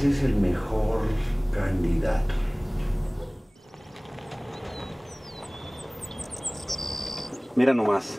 Es el mejor candidato. Mira nomás.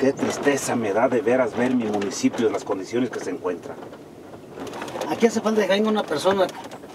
Qué tristeza me da de veras ver mi municipio en las condiciones que se encuentra. Aquí hace falta que venga una persona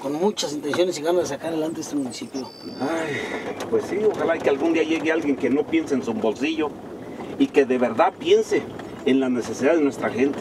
con muchas intenciones y ganas de sacar adelante este municipio. Ay, pues sí, ojalá que algún día llegue alguien que no piense en su bolsillo y que de verdad piense en la necesidad de nuestra gente.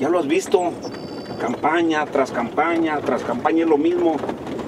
Ya lo has visto, campaña tras campaña, tras campaña es lo mismo.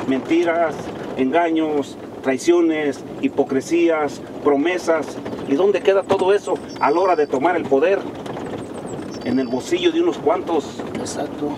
Mentiras, engaños, traiciones, hipocresías, promesas. ¿Y dónde queda todo eso a la hora de tomar el poder? En el bolsillo de unos cuantos. Exacto.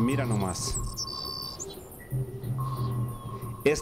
Mira nomás.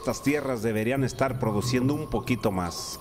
Estas tierras deberían estar produciendo un poquito más.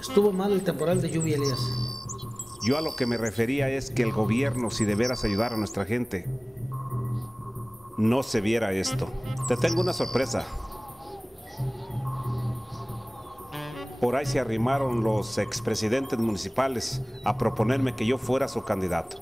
Estuvo mal el temporal de lluvia, Elías. Yo a lo que me refería es que el gobierno, si de veras ayudara a nuestra gente, no se viera esto. Te tengo una sorpresa. Por ahí se arrimaron los expresidentes municipales a proponerme que yo fuera su candidato.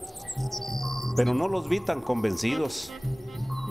Pero no los vi tan convencidos.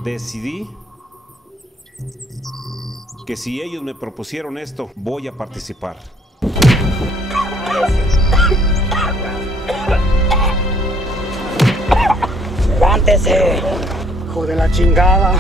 Decidí que si ellos me propusieron esto, voy a participar. ¡Levántese! Hijo de la chingada.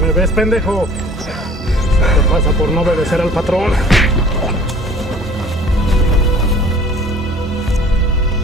¿Me ves, pendejo? ¿Qué pasa por no obedecer al patrón?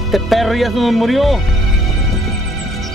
Este perro ya se nos murió.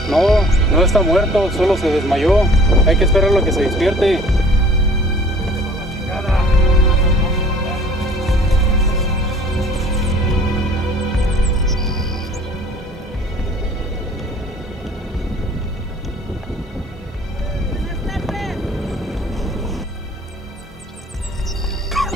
No, no está muerto, solo se desmayó. Hay que esperarlo a que se despierte.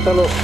Levántese,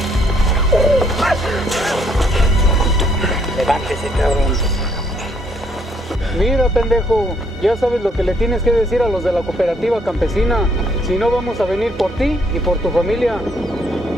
Ya sabes lo que le tienes que decir a los de la cooperativa campesina. Si no, vamos a venir por ti y por tu familia.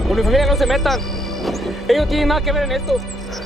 Con mi familia no se metan. Ellos no tienen nada que ver en esto.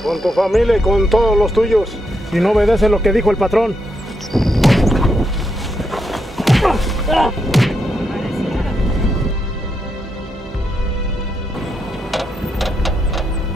Con tu familia y con todos los tuyos. Y no obedece lo que dijo el patrón.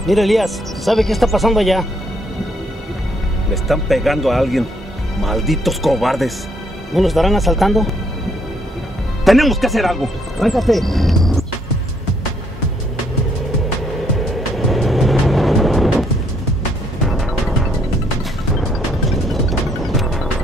Mira, Elías, ¿sabe qué está pasando allá? Le están pegando a alguien. Malditos cobardes. ¿No lo estarán asaltando? Tenemos que hacer algo. Arráncate.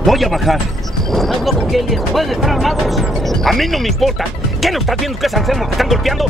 Voy a bajar. ¿Estás loco, Elías? ¿Pueden estar armados? A mí no me importa. ¿Qué no estás viendo que es Anselmo que están golpeando?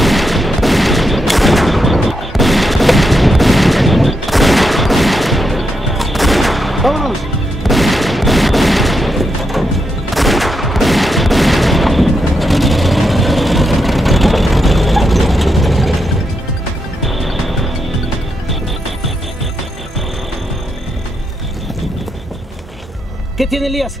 Tiene Elías?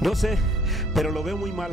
No sé, pero lo veo muy mal.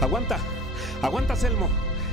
Aguanta, aguanta, Selmo.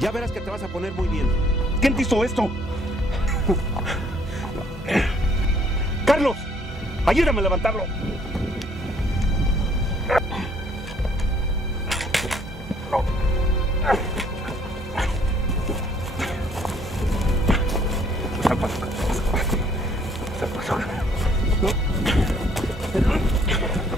Ya verás que te vas a poner muy bien. ¿Quién te hizo esto? Carlos, ayúdame a levantarlo.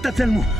Aguanta, Selmo.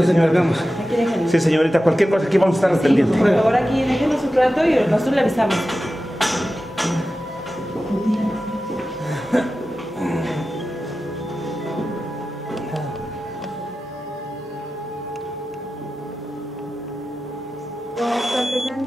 Aquí déjenme. Sí, señorita, cualquier cosa aquí vamos a estar al pendiente. Por favor, aquí déjenos un rato y nosotros le avisamos.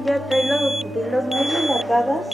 Ya trae las pupilas muy dilatadas,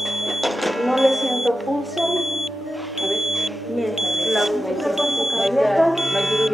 no le siento pulso. A ver. Mire, la pupila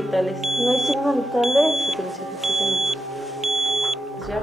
no hay signos vitales. no hay signos vitales. Sí, pero sí, sí, sí, no. Pues ya, no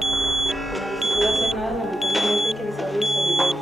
se puede hacer nada, lamentablemente hay que avisar los familiares.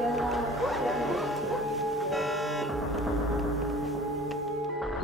Ya no, ya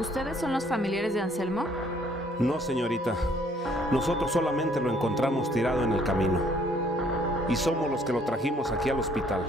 ¿Ustedes son los familiares de Anselmo? No, señorita. Nosotros solamente lo encontramos tirado en el camino. Y somos los que lo trajimos aquí al hospital.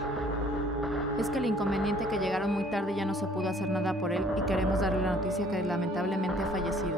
Es que el inconveniente que llegaron muy tarde ya no se pudo hacer nada por él y queremos darle la noticia que lamentablemente ha fallecido.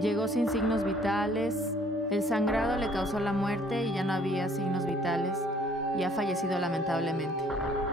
Llegó sin signos vitales, el sangrado le causó la muerte y ya no había signos vitales y ha fallecido lamentablemente.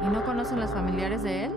¿Y no conocen los familiares de él?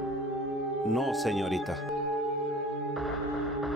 No, señorita.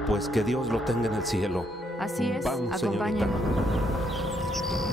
Pues que Dios lo tenga en el cielo. Así es, Vamos, acompáñenme. señorita.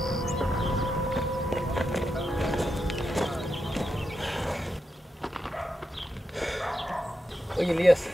Oye, Elías,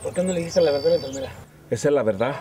¿por qué no le dijiste la verdad a la enfermera? Esa es la verdad.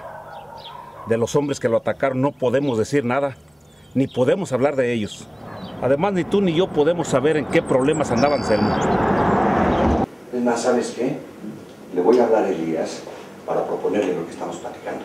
De los hombres que lo atacaron no podemos decir nada, ni podemos hablar de ellos. Además, ni tú ni yo podemos saber en qué problemas andaban Selmo. Es más, ¿sabes qué? Le voy a hablar a Elías para proponerle lo que estamos platicando.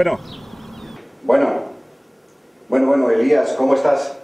Bueno, Bueno, bueno, bueno, Elías, ¿cómo estás?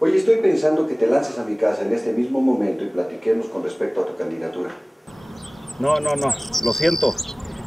Oye, estoy pensando que te lances a mi casa en este mismo momento y platiquemos con respecto a tu candidatura. no, no, no, lo siento.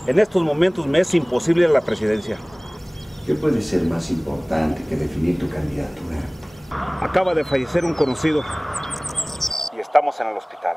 En estos momentos me es imposible la presidencia. ¿Qué puede ser más importante que definir tu candidatura? Acaba de fallecer un conocido y estamos en el hospital.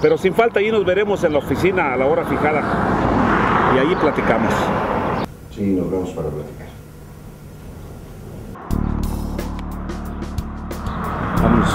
Pero sin falta, ahí nos veremos en la oficina a la hora fijada y ahí platicamos. Sí, nos vemos para platicar. Vámonos.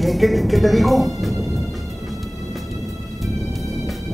¿Qué, qué- qué te digo?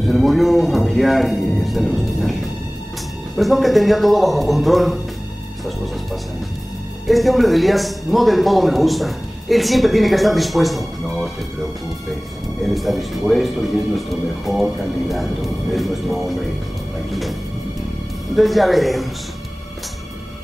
Se le murió un familiar y está en el hospital. Pues no que tenía todo bajo control. Estas cosas pasan. Este hombre de Elías no del todo me gusta. Él siempre tiene que estar dispuesto. No te preocupes. Él está dispuesto y es nuestro mejor candidato. Es nuestro hombre. Tranquilo. Entonces ya veremos.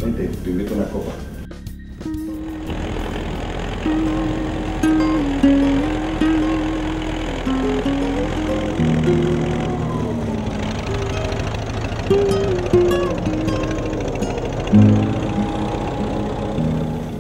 Vente, te invito a una copa.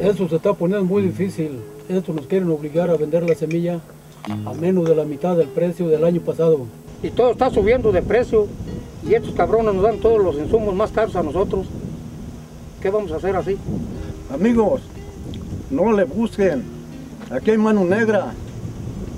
Eso se está poniendo muy difícil. Esto nos quieren obligar a vender la semilla a menos de la mitad del precio del año pasado. Y todo está subiendo de precio. Y estos cabrones nos dan todos los insumos más caros a nosotros. ¿Qué vamos a hacer así? Amigos, no le busquen. Aquí hay mano negra.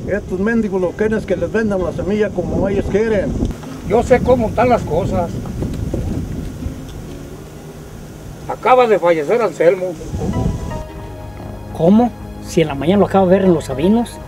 Estos mendigos lo que quieren es que les vendan la semilla como ellos quieren. Yo sé cómo están las cosas. Acaba de fallecer Anselmo. ¿Cómo? Si en la mañana lo acabo de ver en los sabinos.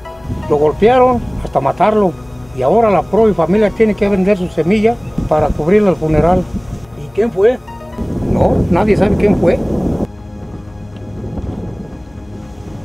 Lo golpearon hasta matarlo. Y ahora la pro y familia tiene que vender su semilla para cubrirle el funeral. ¿Y quién fue? No, nadie sabe quién fue.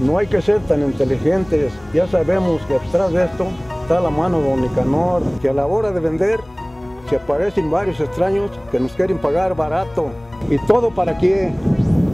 No hay que ser tan inteligentes. Ya sabemos que detrás de esto está la mano de Don Nicanor, que a la hora de vender se aparecen varios extraños que nos quieren pagar barato. ¿Y todo para qué?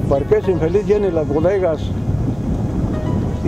Para que ese infeliz llene las bodegas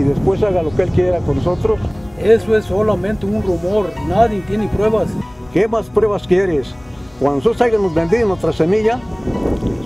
y después haga lo que él quiera con nosotros. Eso es solamente un rumor. Nadie tiene pruebas. ¿Qué más pruebas quieres? Cuando nosotros hayamos vendido nuestra semilla,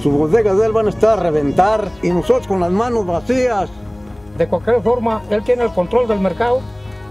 sus bodegas de él van a estar a reventar y nosotros con las manos vacías. De cualquier forma, él tiene el control del mercado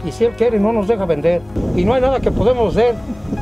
y si él quiere no nos deja vender. Y no hay nada que podemos hacer.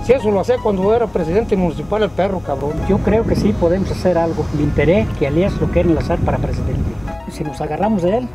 Si eso lo hacía cuando era presidente municipal el perro, cabrón. Yo creo que sí podemos hacer algo. Me enteré que Alias lo quieren lanzar para presidente. Si nos agarramos de él,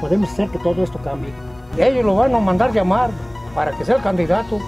podemos hacer que todo esto cambie. Ellos lo van a mandar llamar para que sea el candidato,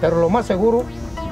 pero lo más seguro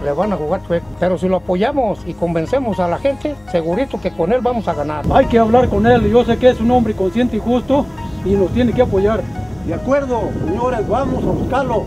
le van a jugar chueco. Pero si lo apoyamos y convencemos a la gente, segurito que con él vamos a ganar. Hay que hablar con él. Yo sé que es un hombre consciente y justo y nos tiene que apoyar. De acuerdo, señores, vamos a buscarlo.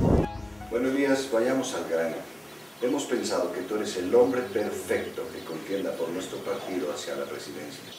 Bueno, Elías, vayamos al grano. Hemos pensado que tú eres el hombre perfecto que contienda por nuestro partido hacia la presidencia.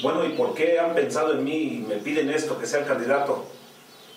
Bueno, ¿y por qué han pensado en mí y me piden esto, que sea el candidato,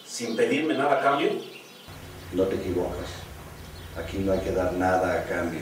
sin pedirme nada a cambio? No te equivocas. Aquí no hay que dar nada a cambio.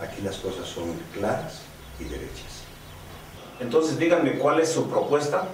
Aquí las cosas son claras y derechas. Entonces díganme cuál es su propuesta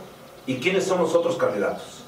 y quiénes son los otros candidatos.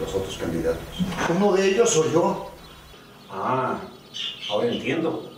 Los otros candidatos. Uno de ellos soy yo. Ah, ahora entiendo.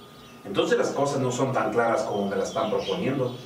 Entonces las cosas no son tan claras como me las están proponiendo.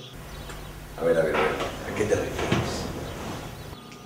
A ver, a ver, a ver. ¿A qué te refieres?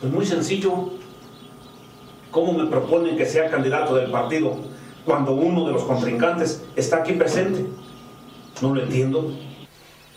Pues muy sencillo. ¿Cómo me proponen que sea candidato del partido cuando uno de los contrincantes está aquí presente? No lo entiendo.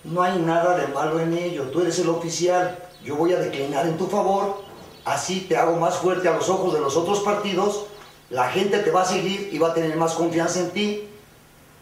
No hay nada de malo en ello. Tú eres el oficial. Yo voy a declinar en tu favor. Así te hago más fuerte a los ojos de los otros partidos. La gente te va a seguir y va a tener más confianza en ti.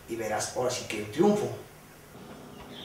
Y verás ahora sí que el triunfo.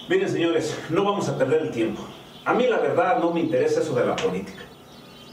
Miren, señores, no vamos a perder el tiempo. A mí la verdad no me interesa eso de la política.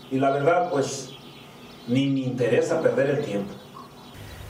Y la verdad, pues, ni me interesa perder el tiempo.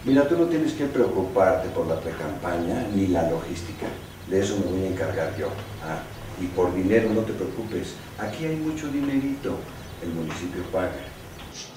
Mira, tú no tienes que preocuparte por la precampaña ni la logística. De eso me voy a encargar yo. Ah, y por dinero no te preocupes. Aquí hay mucho dinerito. El municipio paga.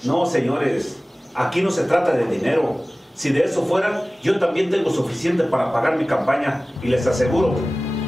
No, señores, aquí no se trata de dinero. Si de eso fuera, yo también tengo suficiente para pagar mi campaña y les aseguro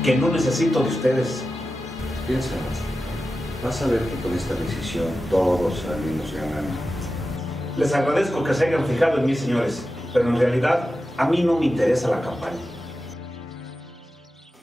que no necesito de ustedes. Piénsalo. Vas a ver que con esta decisión todos salimos ganando. Les agradezco que se hayan fijado en mí, señores, pero en realidad a mí no me interesa la campaña.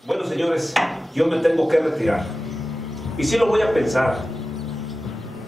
Bueno, señores, yo me tengo que retirar. Y sí lo voy a pensar.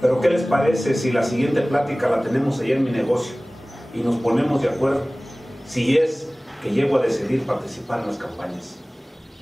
Pero ¿qué les parece si la siguiente plática la tenemos allá en mi negocio y nos ponemos de acuerdo si es que llego a decidir participar en las campañas?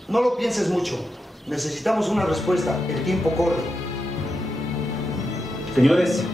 No lo pienses mucho. Necesitamos una respuesta. El tiempo corre. Señores,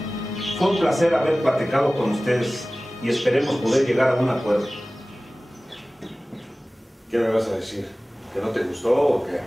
fue un placer haber platicado con ustedes y esperemos poder llegar a un acuerdo. ¿Qué me vas a decir? ¿Que no te gustó o qué?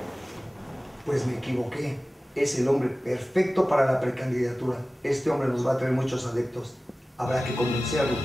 Pues me equivoqué. Es el hombre perfecto para la precandidatura. Este hombre nos va a traer muchos adeptos. Habrá que convencerlo.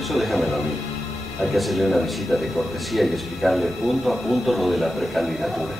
Eso déjamelo a mí. Hay que hacerle una visita de cortesía y explicarle punto a punto lo de la precandidatura.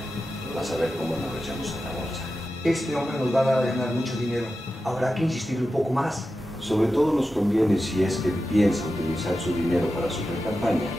Vas a ver cómo nos echamos a la bolsa. Este hombre nos va a dar a ganar mucho dinero. Habrá que insistir un poco más. Sobre todo nos conviene si es que piensa utilizar su dinero para su campaña.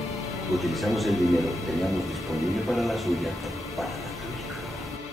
Utilizamos el dinero que teníamos disponible para la suya, para la tuya.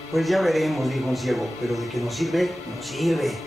Pues ya veremos, dijo un ciego, pero de que nos sirve, nos sirve.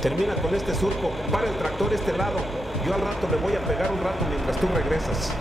Termina con este surco, para el tractor este lado. Yo al rato le voy a pegar un rato mientras tú regresas.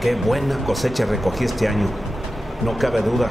Qué buena cosecha recogí este año. No cabe duda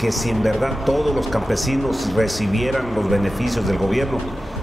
que si en verdad todos los campesinos recibieran los beneficios del gobierno,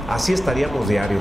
así estaríamos diario.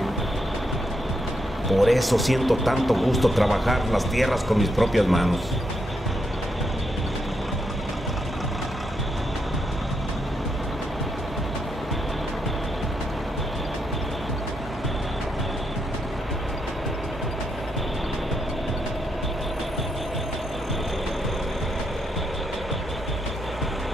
Por eso siento tanto gusto trabajar las tierras con mis propias manos.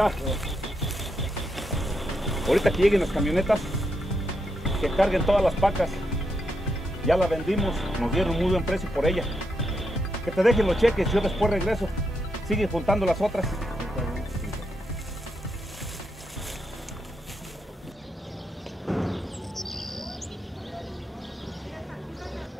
Mira, ahorita que lleguen las camionetas, que carguen todas las pacas. Ya la vendimos, nos dieron muy buen precio por ella. Que te dejen los cheques, yo después regreso. Sigue juntando las otras.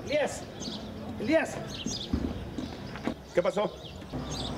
Elías, Elías. ¿Qué pasó?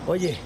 Oye,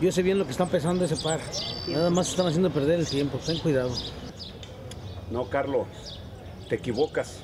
yo sé bien lo que están pensando ese par. Nada más están haciendo perder el tiempo. Ten cuidado. No, Carlos, te equivocas.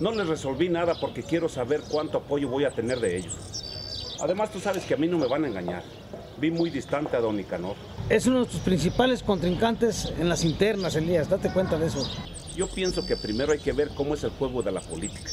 No les resolví nada porque quiero saber cuánto apoyo voy a tener de ellos. Además, tú sabes que a mí no me van a engañar. Vi muy distante a Don Nicanor. Es uno de tus principales contrincantes en las internas, Elías. Date cuenta de eso. Yo pienso que primero hay que ver cómo es el juego de la política,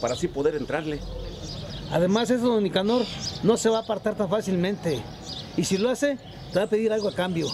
para así poder entrarle. Además, eso, don Nicanor, no se va a apartar tan fácilmente. Y si lo hace, te va a pedir algo a cambio.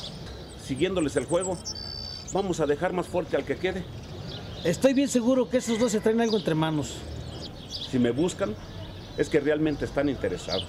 Siguiéndoles el juego, vamos a dejar más fuerte al que quede. Estoy bien seguro que esos dos se traen algo entre manos. Si me buscan, es que realmente están interesados.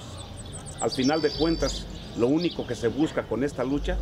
Al final de cuentas, lo único que se busca con esta lucha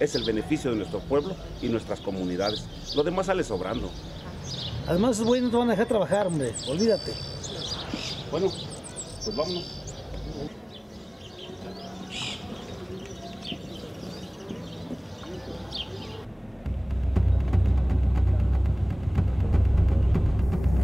es el beneficio de nuestro pueblo y nuestras comunidades. Lo demás sale sobrando. Además, esos güeyes no te van a dejar trabajar, hombre. Olvídate. Bueno, pues vámonos.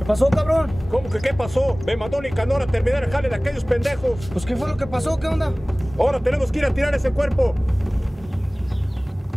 Pasó, cabrón? ¿Cómo que qué pasó? Me mandó Nicanor a terminar el jale de aquellos pendejos. Pues, ¿qué fue lo que pasó? ¿Qué onda? Ahora tenemos que ir a tirar ese cuerpo.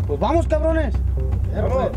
Pues vamos, cabrones. Vamos.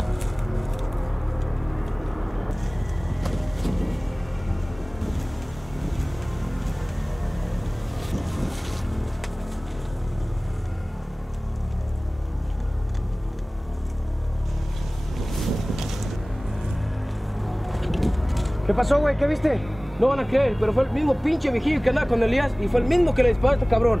¿Qué pasó, güey? ¿Qué viste? No van a creer, pero fue el mismo pinche vigil que andaba con Elías y fue el mismo que le disparó a este cabrón.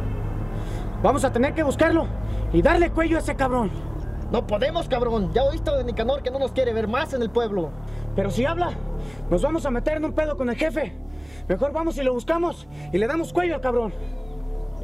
Vamos a tener que buscarlo y darle cuello a ese cabrón. No podemos, cabrón. Ya oíste de Nicanor que no nos quiere ver más en el pueblo. Pero si habla, nos vamos a meter en un pedo con el jefe. Mejor vamos y lo buscamos y le damos cuello al cabrón.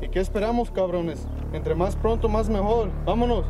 ¿Y qué esperamos, cabrones? Entre más pronto, más mejor. Vámonos.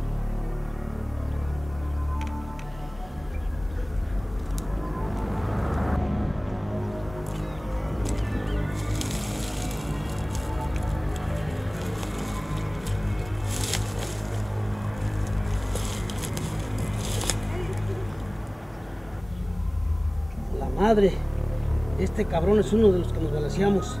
Este cabrón es uno de los que nos balaseamos.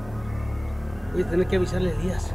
Voy a tener que avisarle a Elías.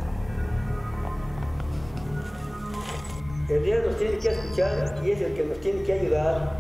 Elías nos tiene que escuchar y es el que nos tiene que ayudar.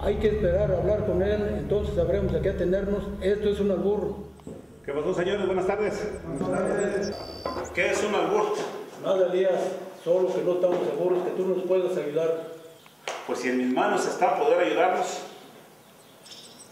Hay que esperar a hablar con él, entonces sabremos a qué atendernos. Esto es un albur. ¿Qué pasó, señores? Buenas tardes. ¿Qué es un albur? Nada, Elías, solo que no estamos seguros que tú nos puedas ayudar. Pues si en mis manos está poder ayudarnos,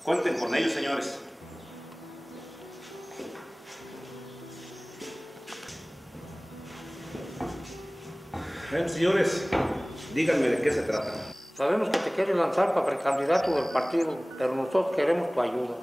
cuenten con ellos, señores. Señores, díganme de qué se trata. Sabemos que te quieres lanzar para precandidato del partido, pero nosotros queremos tu ayuda.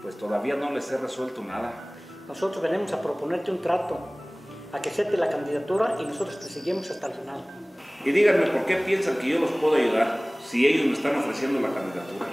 Pues todavía no les he resuelto nada. Nosotros venimos a proponerte un trato, a que acepte la candidatura y nosotros te seguimos hasta el final. Y díganme por qué piensan que yo los puedo ayudar si ellos me están ofreciendo la candidatura.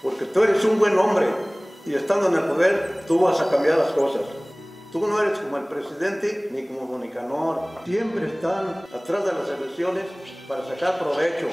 Porque tú eres un buen hombre y estando en el poder tú vas a cambiar las cosas. Tú no eres como el presidente ni como Don Nicanor. Siempre están atrás de las elecciones para sacar provecho.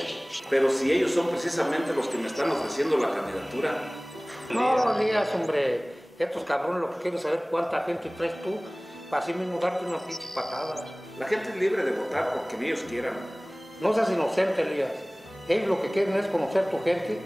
Pero si ellos son precisamente los que me están ofreciendo la candidatura. No, Elías, hombre. Estos cabrones lo que quieren saber cuánta gente traes tú para así mismo darte una pinche patada. La gente es libre de votar por quien ellos quieran. No seas inocente, Elías. Ellos lo que quieren es conocer tu gente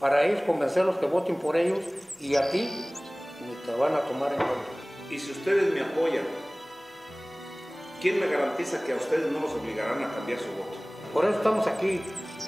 para ellos convencerlos que voten por ellos y a ti ni te van a tomar en cuenta. Y si ustedes me apoyan, ¿quién me garantiza que a ustedes no los obligarán a cambiar su voto? Por eso estamos aquí,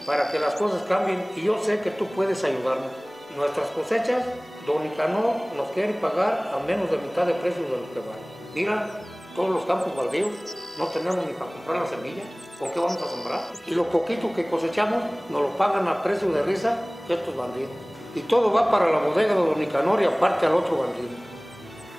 para que las cosas cambien y yo sé que tú puedes ayudarnos. Nuestras cosechas, Don Nicanor nos quiere pagar a menos de mitad de precio de lo que vale. Mira, todos los campos baldíos, no tenemos ni para comprar la semilla, ¿con qué vamos a sembrar? Y lo poquito que cosechamos nos lo pagan a precio de risa estos bandidos. Y todo va para la bodega de Don Nicanor y aparte al otro bandido.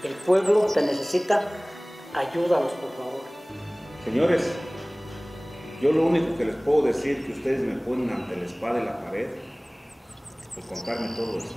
El pueblo te necesita, ayúdalos por favor. Señores, yo lo único que les puedo decir que ustedes me ponen ante la espada y la pared por contarme todo esto.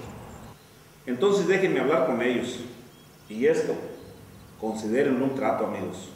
Entonces déjenme hablar con ellos. Y esto, consideren un trato, amigos.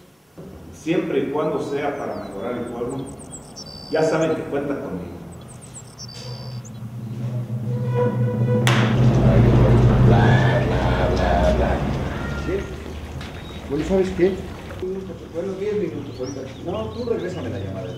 Siempre y cuando sea para mejorar el pueblo, ya saben que cuentan conmigo. Bueno, ¿sabes qué? Bueno, 10 minutos ahorita. No, tú regrésame la llamada.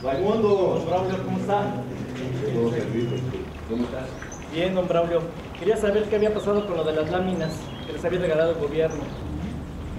Raimundo, don Braulio, ¿cómo está? Todo servido. ¿Cómo estás? Bien, don Braulio. Quería saber qué había pasado con lo de las láminas que les había regalado el gobierno.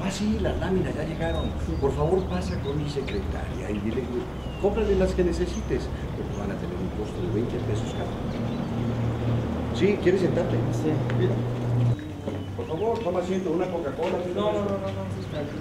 Ah, sí, las láminas ya llegaron. Por favor, pasa con mi secretaria y dile, cómprale las que necesites, porque van a tener un costo de 20 pesos cada una. Sí, ¿quieres sentarte? Sí. Mira. Por favor, toma asiento, una Coca-Cola. No, no, no, no, no, gracias.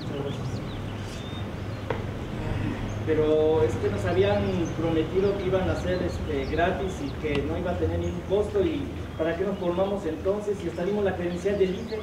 Pero es que nos habían prometido que iban a ser este, gratis y que no iba a tener ningún costo y ¿para qué nos formamos entonces y salimos la credencial del IFE?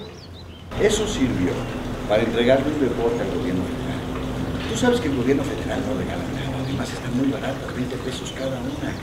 Eso sirvió para entregarle un reporte al gobierno federal. Tú sabes que el gobierno federal no regala nada, además están muy baratas, 20 pesos cada una.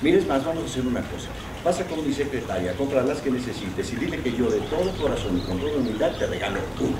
Mires más, vamos a hacer una cosa. Pasa con mi secretaria, compra las que necesites y dile que yo de todo corazón y con toda humildad te regalo uno.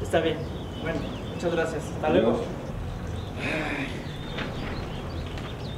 Está bien. Bueno, muchas gracias. Hasta luego. Ay,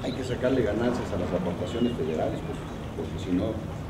hay que sacarle ganancias a las aportaciones federales, pues, porque si no,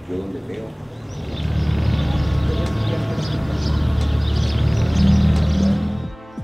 yo donde veo.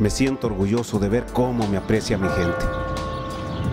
Me siento orgulloso de ver cómo me aprecia mi gente.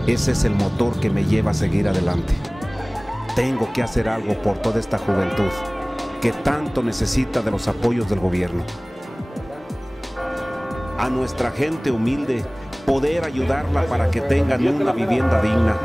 Ese es el motor que me lleva a seguir adelante. Tengo que hacer algo por toda esta juventud que tanto necesita de los apoyos del gobierno. A nuestra gente humilde, poder ayudarla para que tengan una vivienda digna.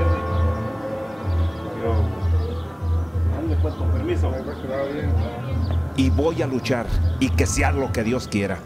Y voy a luchar y que sea lo que Dios quiera.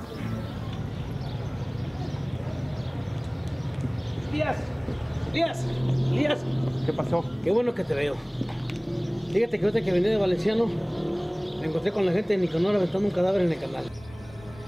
Elías, Elías, Elías. ¿Qué pasó? Qué bueno que te veo. Fíjate que ahorita que venía de Valenciano, me encontré con la gente de Nicanor aventando un cadáver en el canal.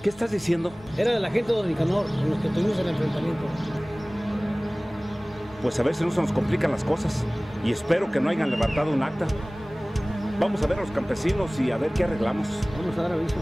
¿Qué estás diciendo? Era de la gente de Nicanor, con los que tuvimos el enfrentamiento. Pues a ver si no se nos complican las cosas. Y espero que no hayan levantado un acta. Vamos a ver a los campesinos y a ver qué arreglamos. Vamos a dar aviso.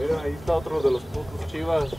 Mira, ahí está otro de los putos chivas.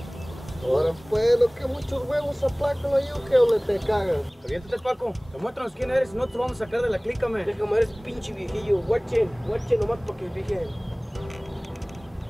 Ahora pues, lo que muchos huevos aplacan o que o le te cagas. Aviéntate, Paco. Demuéstranos quién eres, no te lo vamos a sacar de la clica, me. Déjame, eres pinche viejillo. Guachen, guachen nomás para que fijen.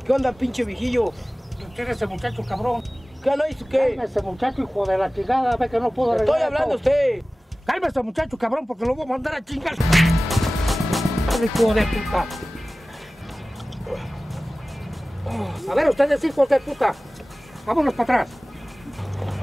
¿Qué onda, pinche viejillo? ¿Quién es ese muchacho, cabrón? ¿Qué no hizo qué? Cálmese, muchacho, hijo de la chingada, ve que no puedo Estoy arreglar hablando a esto. usted. Cálmese, muchacho, cabrón, porque lo voy a mandar a chingar. Hijo de puta. A ver, ustedes, hijos de puta. Vámonos para atrás.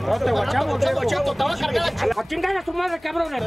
No te guachamos, te guachamos, te va a cargar la A chingar a su madre, cabrones.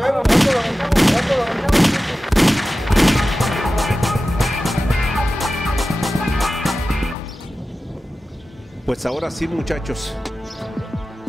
Pues ahora sí, muchachos.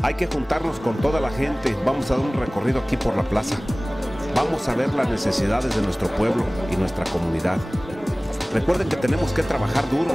Hay que juntarnos con toda la gente. Vamos a dar un recorrido aquí por la plaza. Vamos a ver las necesidades de nuestro pueblo y nuestra comunidad. Recuerden que tenemos que trabajar duro,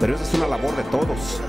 pero esa es una labor de todos.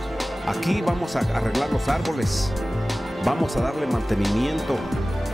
Aquí vamos a arreglar los árboles. Vamos a darle mantenimiento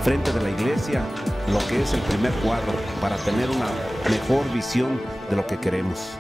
frente de la iglesia, lo que es el primer cuadro, para tener una mejor visión de lo que queremos.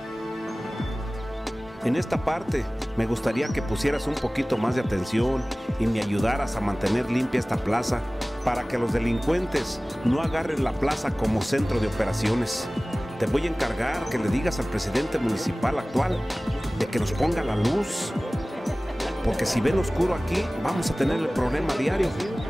En esta parte me gustaría que pusieras un poquito más de atención y me ayudaras a mantener limpia esta plaza para que los delincuentes no agarren la plaza como centro de operaciones. Te voy a encargar que le digas al presidente municipal actual de que nos ponga la luz. Porque si ven oscuro aquí, vamos a tener el problema diario.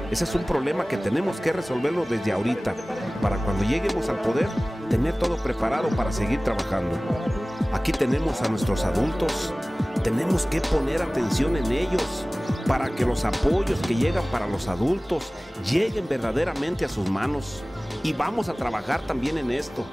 Ese es un problema que tenemos que resolverlo desde ahorita, para cuando lleguemos al poder, tener todo preparado para seguir trabajando. Aquí tenemos a nuestros adultos, tenemos que poner atención en ellos para que los apoyos que llegan para los adultos lleguen verdaderamente a sus manos. Y vamos a trabajar también en esto.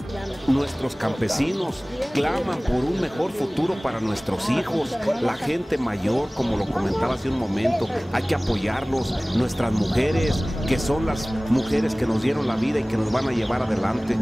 Nuestros campesinos claman por un mejor futuro para nuestros hijos, la gente mayor, como lo comentaba hace un momento. Hay que apoyarlos, nuestras mujeres, que son las mujeres que nos dieron la vida y que nos van a llevar adelante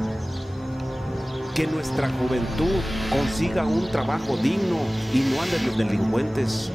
que nuestra juventud consiga un trabajo digno y no anden los delincuentes.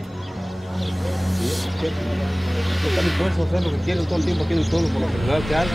Están dispuestos a hacer lo que quieren todo el tiempo aquí en el pueblo, por lo general que hay.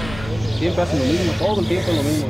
Siempre hacen lo mismo, todo el tiempo es lo mismo.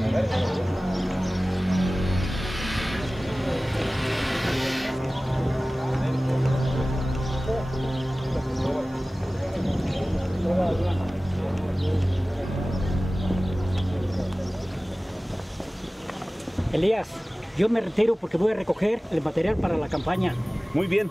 Elías, yo me retiro porque voy a recoger el material para la campaña. Muy bien.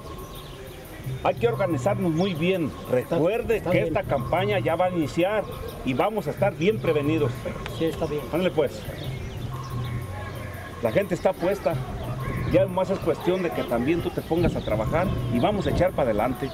Hay que organizarnos muy bien. Recuerde está que bien. esta campaña ya va a iniciar y vamos a estar bien prevenidos. Sí, está bien. Ándale pues. La gente está puesta. Ya más es cuestión de que también tú te pongas a trabajar y vamos a echar para adelante.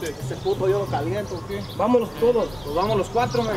Ese puto yo lo caliento, ¿o ¿qué? Vámonos todos, pues vamos los cuatro, me.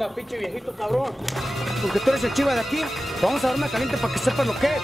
Onda, pinche viejito cabrón? Porque tú eres el chiva de aquí, vamos a dar una caliente para que sepas lo que es.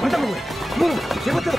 Cuéntame, güey. Llévatelo.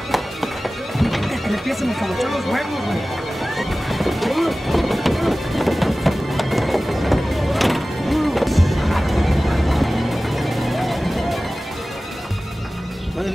Que le empiecen a los huevos, güey.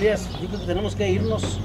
Elías, que tenemos que irnos.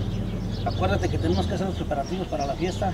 Acuérdate que tenemos que hacer los preparativos para la fiesta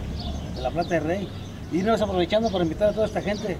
de la Plata de Rey. Y irnos aprovechando para invitar a toda esta gente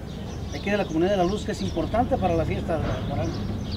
de aquí de la Comunidad de la Luz, que es importante para la fiesta electoral.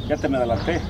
Ya te me adelanté.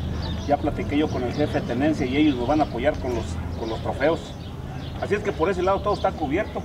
Ya platiqué yo con el jefe de tenencia y ellos nos van a apoyar con los, con los trofeos. Así es que por ese lado todo está cubierto.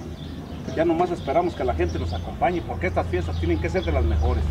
Ya nomás esperamos que la gente nos acompañe porque estas fiestas tienen que ser de las mejores.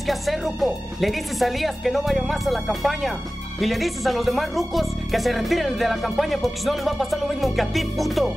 Tienes que hacer, Ruco. Le dices a Elías que no vaya más a la campaña. Y le dices a los demás rucos que se retiren de la campaña porque si no les va a pasar lo mismo que a ti, puto.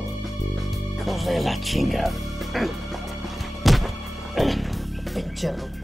Hijos de la chinga. Pinche ruco.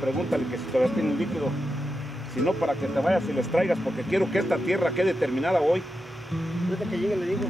Pregúntale que si todavía tiene un líquido. Si no, para que te vayas y les traigas, porque quiero que esta tierra quede terminada hoy. Ahorita que llegue le digo.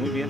Muy bien.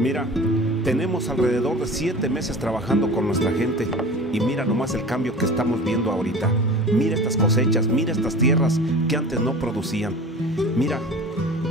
Mira, tenemos alrededor de siete meses trabajando con nuestra gente y mira nomás el cambio que estamos viendo ahorita. Mira estas cosechas, mira estas tierras que antes no producían. Mira,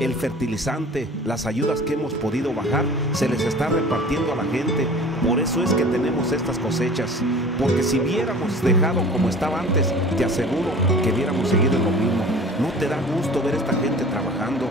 el fertilizante, las ayudas que hemos podido bajar, se les está repartiendo a la gente. Por eso es que tenemos estas cosechas. Porque si hubiéramos dejado como estaba antes, te aseguro que hubiéramos seguido en lo mismo. ¿No te da gusto ver a esta gente trabajando?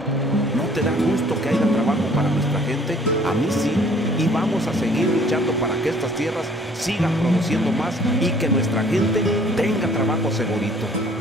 ¿No te da gusto que haya trabajo para nuestra gente? A mí sí. Y vamos a seguir luchando para que estas tierras sigan produciendo más y que nuestra gente tenga trabajo segurito.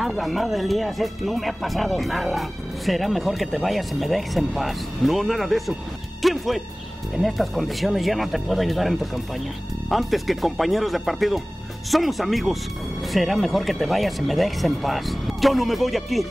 Nada, nada, Elías. No me ha pasado nada. Será mejor que te vayas y me dejes en paz. No, nada de eso. ¿Quién fue? En estas condiciones ya no te puedo ayudar en tu campaña. Antes que compañeros de partido, somos amigos. Será mejor que te vayas y me dejes en paz. Yo no me voy aquí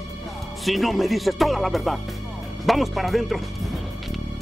si no me dices toda la verdad. Vamos para adentro.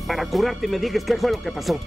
Para curarte y me digas qué fue lo que pasó.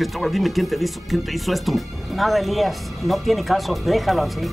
Cristóbal, dime quién te hizo, quién te hizo esto. Nada, Elías. No tiene caso. Déjalo así.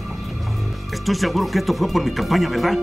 Estoy seguro que esto fue por mi campaña, ¿verdad?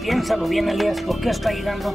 Piénsalo bien, Elías. ¿Por qué está llegando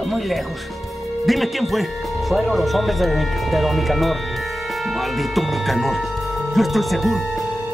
a muy lejos? Dime quién fue. Fueron los hombres de, de Don Nicanor. Maldito Nicanor. Yo estoy seguro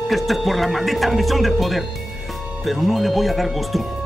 que esto es por la maldita ambición del poder. Pero no le voy a dar gusto.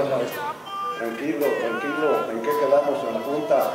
A. Tranquilo, tranquilo. ¿En qué quedamos en la junta?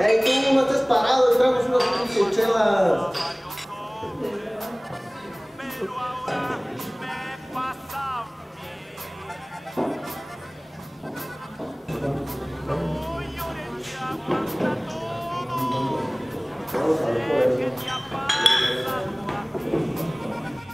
¡Ey, tú no estés parado! Entramos unas pinches chelas.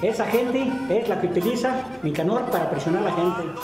Esa gente es la que utiliza Nicanor para presionar a la gente.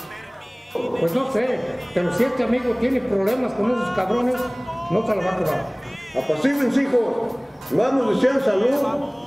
Pues no sé, pero si este amigo tiene problemas con esos cabrones, no se lo va a acabar. Apacíguense, hijos. Vamos desean salud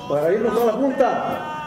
para irnos a la junta.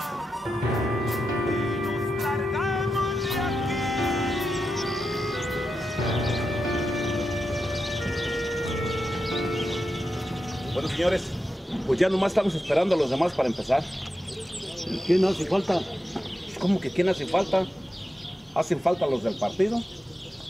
Bueno, señores, pues ya nomás estamos esperando a los demás para empezar. ¿Quién hace falta? ¿Cómo que quién hace falta? Hacen falta los del partido,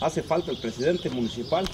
hace falta el presidente municipal.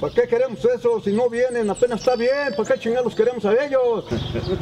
¿Para qué queremos eso? Si no vienen, apenas está bien. ¿Para qué chingados queremos a ellos?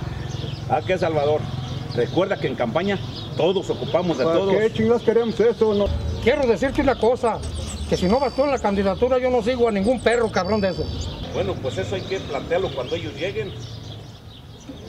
¿A qué, Salvador? Recuerda que en campaña todos ocupamos de ¿Para todos. qué chingados queremos eso? No. Quiero decirte una cosa, que si no vas tú en la candidatura, yo no sigo a ningún perro cabrón de esos. Bueno, pues eso hay que plantearlo cuando ellos lleguen.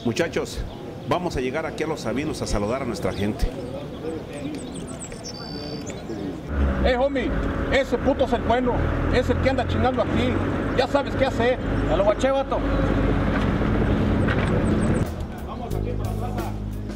Muchachos, vamos a llegar aquí a los Sabinos a saludar a nuestra gente. Eh, homie, ese puto es el bueno, es el que anda chingando aquí. Ya sabes qué hacer. Ya lo guaché, vato.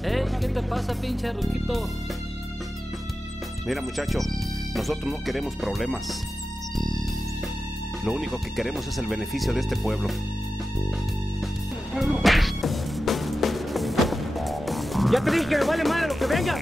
Ey, ¿qué te pasa, pinche ruquito? Mira muchacho, nosotros no queremos problemas. Lo único que queremos es el beneficio de este pueblo. Ya te dije que me vale madre lo que venga.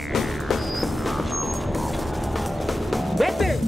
¡Vete!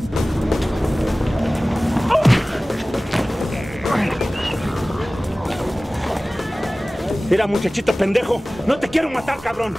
Mira, muchachito pendejo, no te quiero matar, cabrón.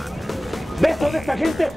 ¿Ves toda esta gente?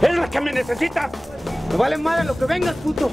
¡Es la que me necesita! Me vale madre lo que vengas, puto.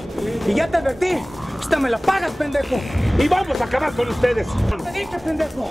Y ya te advertí. Esta me la pagas, pendejo. Y vamos a acabar con ustedes. ¿Qué pendejo?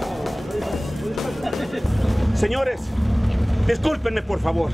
Señores, discúlpenme, por favor.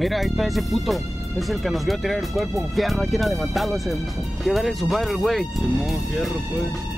Mira, ahí está ese puto. Es el que nos vio tirar el cuerpo. Fierro, hay que ir a levantarlo ese. Hay que darle su madre al güey. Simón, fierro, pues.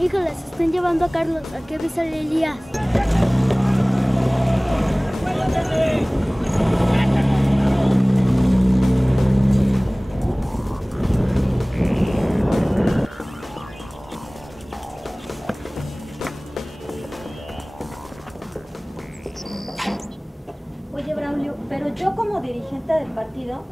Híjole, se están llevando a Carlos. ¿A qué avisa Elías?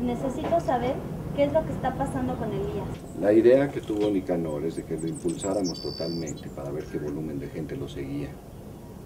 Necesito saber qué es lo que está pasando con Elías. La idea que tuvo Nicanor es de que lo impulsáramos totalmente para ver qué volumen de gente lo seguía.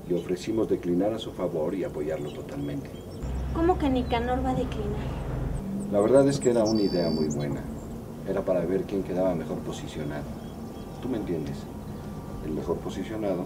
Le ofrecimos declinar a su favor y apoyarlo totalmente. ¿Cómo que Nicanor va a declinar? La verdad es que era una idea muy buena. Era para ver quién quedaba mejor posicionado. ¿Tú me entiendes? El mejor posicionado,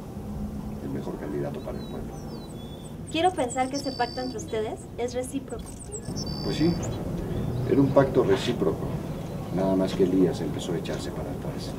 el mejor candidato para el pueblo. Quiero pensar que ese pacto entre ustedes es recíproco. Pues sí, era un pacto recíproco. Nada más que Elías empezó a echarse para atrás.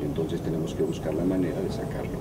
Y entonces tenemos que buscar la manera de sacarlo.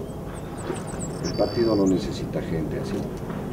El partido no necesita gente así,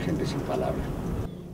gente sin palabra.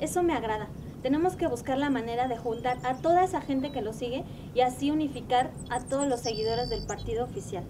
Eso me agrada. Tenemos que buscar la manera de juntar a toda esa gente que lo sigue y así unificar a todos los seguidores del partido oficial.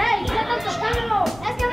¡Ey! ¿Estás seguro? Sí. ¡Ya!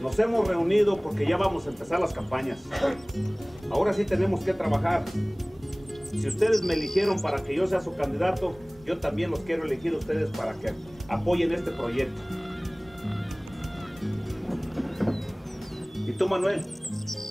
Nos hemos reunido porque ya vamos a empezar las campañas. Ahora sí tenemos que trabajar. Si ustedes me eligieron para que yo sea su candidato, yo también los quiero elegir ustedes para que apoyen este proyecto. ¿Y tú, Manuel?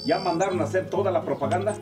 ¿Ya mandaron a hacer toda la propaganda?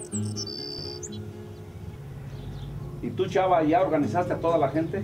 ¿Y tú, Chava, ya organizaste a toda la gente?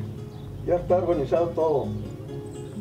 Ya está organizado todo.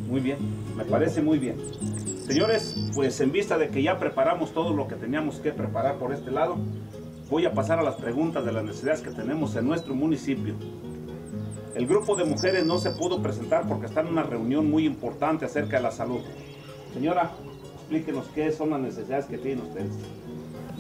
Muy bien, me parece muy bien. Señores, pues en vista de que ya preparamos todo lo que teníamos que preparar por este lado, voy a pasar a las preguntas de las necesidades que tenemos en nuestro municipio. El grupo de mujeres no se pudo presentar porque está en una reunión muy importante acerca de la salud. Señora, explíquenos qué son las necesidades que tienen ustedes.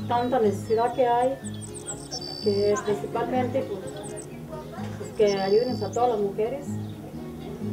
tanta necesidad que hay, que principalmente pues, que ayuden a todas las mujeres,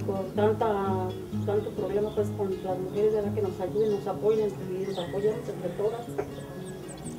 por tanta, tanto problema pues con las mujeres, ¿verdad? que nos ayuden, nos apoyen y nos apoyen entre todas.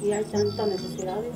Y hay tantas necesidades,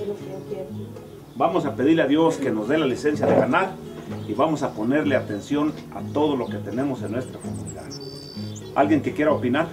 es lo que yo quiero. Vamos a pedirle a Dios que nos dé la licencia de ganar y vamos a ponerle atención a todo lo que tenemos en nuestra comunidad. ¿Alguien que quiera opinar?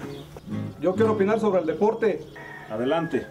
Yo quiero opinar sobre el deporte. Adelante.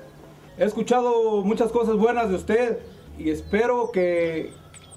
He escuchado muchas cosas buenas de usted y espero que,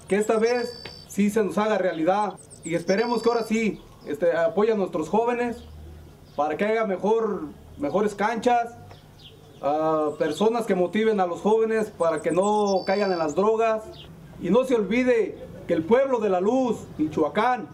que esta vez sí se nos haga realidad. Y esperemos que ahora sí este, apoye a nuestros jóvenes para que haya mejor, mejores canchas, a personas que motiven a los jóvenes para que no caigan en las drogas. Y no se olvide que el pueblo de la luz, Michoacán,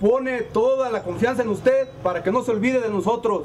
pone toda la confianza en usted para que no se olvide de nosotros.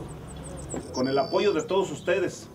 Con el apoyo de todos ustedes,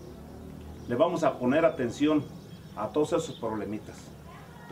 le vamos a poner atención a todos esos problemitas.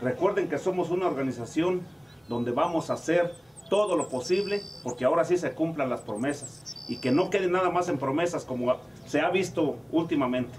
Recuerden que somos una organización donde vamos a hacer todo lo posible porque ahora sí se cumplan las promesas y que no quede nada más en promesas como se ha visto últimamente.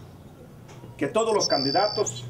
que todos los candidatos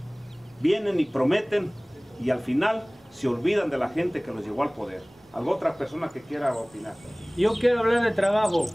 vienen y prometen y al final se olvidan de la gente que los llevó al poder. ¿Alguna otra persona que quiera opinar? Yo quiero hablar de trabajo.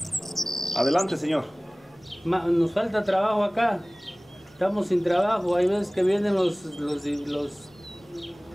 Adelante, señor. Ma- Nos falta trabajo acá. Estamos sin trabajo. Hay veces que vienen los, los,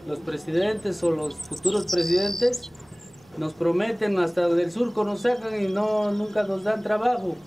los, presidentes o los futuros presidentes, nos prometen hasta del surco nos sacan y no nunca nos dan trabajo.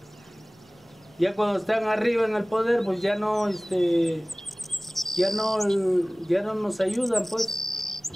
Ya cuando están arriba en el poder, pues ya no, este, ya no, ya no nos ayudan, pues.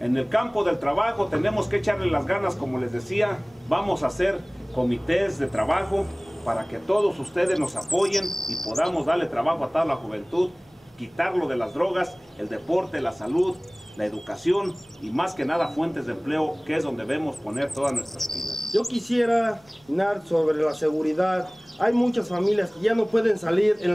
En el campo del trabajo tenemos que echarle las ganas, como les decía, vamos a hacer comités de trabajo para que todos ustedes nos apoyen y podamos darle trabajo a toda la juventud, quitarlo de las drogas, el deporte, la salud, la educación y más que nada fuentes de empleo, que es donde debemos poner todas nuestras pilas. Yo quisiera opinar sobre la seguridad. Hay muchas familias que ya no pueden salir en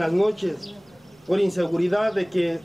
las noches por inseguridad de que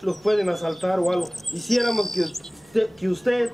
los pueden asaltar o algo. Quisiéramos que usted, que usted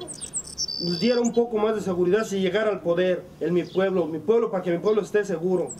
nos diera un poco más de seguridad si llegara al poder en mi pueblo, mi pueblo para que mi pueblo esté seguro.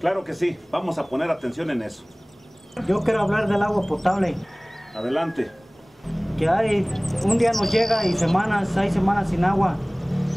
Claro que sí, vamos a poner atención en eso. Yo quiero hablar del agua potable. Adelante. Que hay, un día nos llega y semanas, hay semanas sin agua.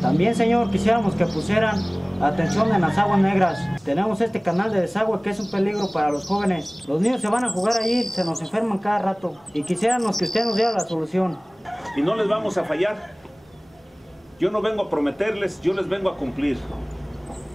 También, señor, quisiéramos que pusieran atención en las aguas negras. Tenemos este canal de desagüe que es un peligro para los jóvenes. Los niños se van a jugar allí, se nos enferman cada rato. Y quisiéramos que usted nos diera la solución. Y no les vamos a fallar. Yo no vengo a prometerles, yo les vengo a cumplir.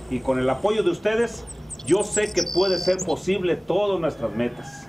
Y con el apoyo de ustedes, yo sé que puede ser posible todas nuestras metas.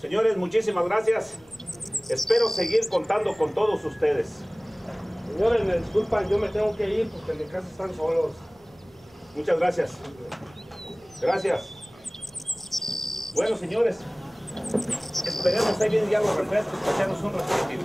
Señores, muchísimas gracias. Espero seguir contando con todos ustedes. Señores, me disculpan, yo me tengo que ir porque en mi casa están solos. Muchas gracias. Gracias. Bueno, señores, esperemos ahí vienen ya los refrescos echarnos un ratito.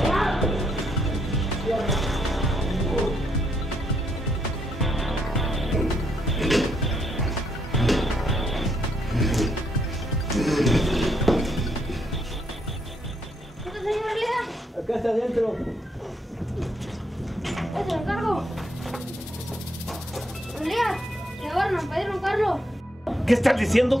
Diciendo?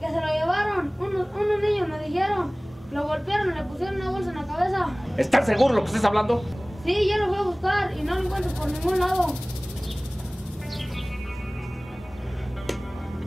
Que se lo llevaron. Unos, unos niños me dijeron. Lo golpearon y le pusieron una bolsa en la cabeza. ¿Estás seguro de lo que estás hablando? Sí, yo lo voy a buscar y no lo encuentro por ningún lado.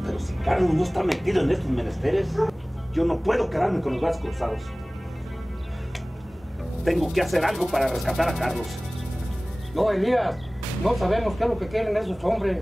Pero si Carlos no está metido en estos menesteres, yo no puedo quedarme con los brazos cruzados. Tengo que hacer algo para rescatar a Carlos. No, Elías, no sabemos qué es lo que quieren esos hombres.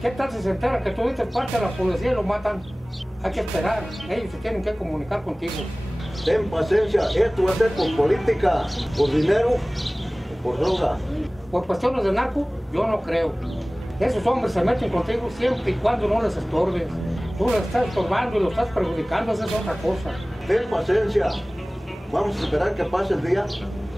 ¿Qué tal si se entera que tú diste parte a la policía y lo matan? Hay que esperar, ellos se tienen que comunicar contigo. Ten paciencia, esto va a ser por política, por dinero o por droga. Por cuestiones de narco, yo no creo. Esos hombres se meten contigo siempre y cuando no les estorbes. Tú les estás estorbando y lo estás perjudicando, esa es otra cosa. Ten paciencia. Vamos a esperar que pase el día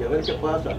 y a ver qué pasa.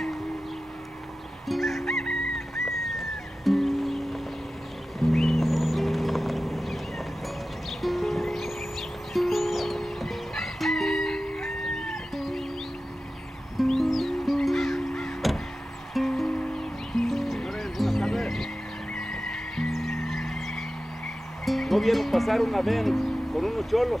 Una vez con unos cholos?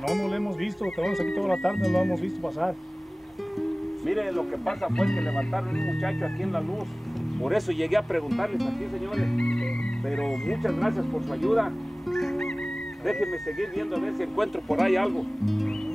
No, no lo hemos visto. Tenemos aquí toda la tarde, no lo hemos visto pasar. Mire, lo que pasa fue que levantaron un muchacho aquí en la luz. Por eso llegué a preguntarles aquí, señores. Pero muchas gracias por su ayuda. Déjenme seguir viendo a ver si encuentro por ahí algo.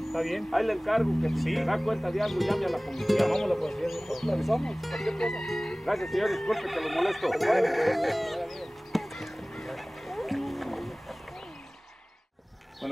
Está bien. Ahí le encargo que si se da cuenta de algo, llame a la policía. Llamamos a la policía. Le avisamos, cualquier cosa. Gracias, señor. Disculpe que lo molesto.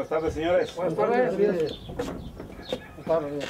Buenas tardes, señores. Buenas tardes. Buenas tardes.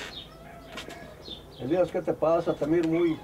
Elías, ¿qué te pasa? Te miro muy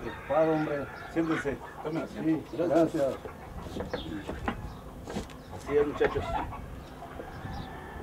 preocupado, hombre. Siéntense. Tomen asiento. Sí, gracias. Así es, muchachos.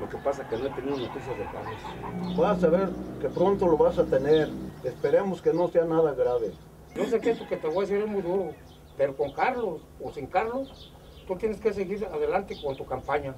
Lo que pasa es que no he tenido noticias de Carlos. Vas a ver que pronto lo vas a tener. Esperemos que no sea nada grave. Yo sé que esto que te voy a decir es muy duro, pero con Carlos o sin Carlos, tú tienes que seguir adelante con tu campaña.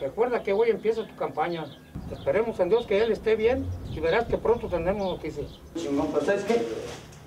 Recuerda que hoy empieza tu campaña. Esperemos en Dios que él esté bien y verás que pronto tendremos noticias. Chingón, pero ¿sabes qué?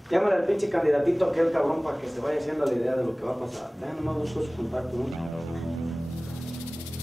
Llámale al pinche candidatito aquel cabrón para que se vaya haciendo la idea de lo que va a pasar. Dale nomás busco su contacto, ¿no?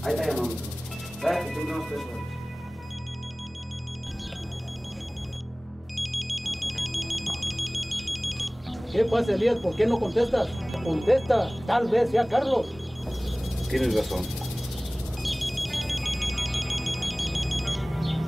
Ahí está llamando. Dale, que unos tres horas. ¿Qué pasa, Elías? ¿Por qué no contestas? Contesta, tal vez sea Carlos. Tienes razón.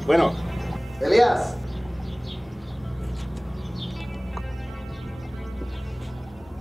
Bueno, Elías,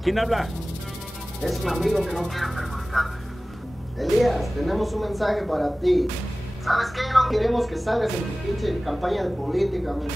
¿Quién habla? es un amigo que no quiere perjudicarte. Elías, tenemos un mensaje para ti. ¿Sabes qué? No queremos que salgas en tu pinche campaña de política, man.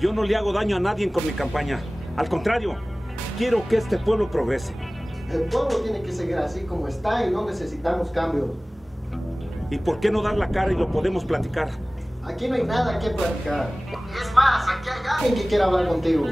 yo no le hago daño a nadie con mi campaña. Al contrario, quiero que este pueblo progrese. El pueblo tiene que seguir así como está y no necesitamos cambio. ¿Y por qué no dar la cara y lo podemos platicar? Aquí no hay nada que platicar. Es más, aquí hay alguien que quiere hablar contigo.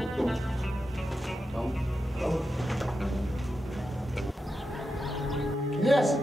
Elías,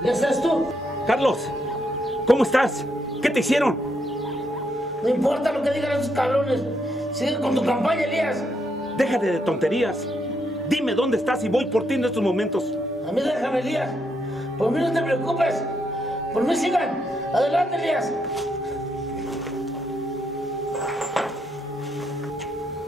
¿Elías eres tú? Carlos, ¿cómo estás? ¿Qué te hicieron? No importa lo que digan esos cabrones. Sigue con tu campaña, Elías. Déjate de tonterías. Dime dónde estás y voy por ti en estos momentos. A mí déjame, Elías. Por mí no te preocupes. Por mí sigan. Adelante, Elías.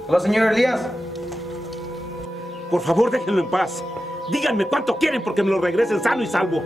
Hola, señor Elías. Por favor, déjenlo en paz. Díganme cuánto quieren porque me lo regresen sano y salvo.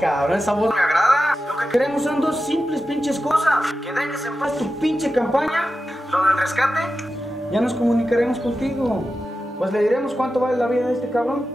cabrón, esa voz me agrada. Lo que queremos son dos simples pinches cosas. Que dejes en paz tu pinche campaña, lo del rescate. Ya nos comunicaremos contigo. Pues le diremos cuánto vale la vida de este cabrón.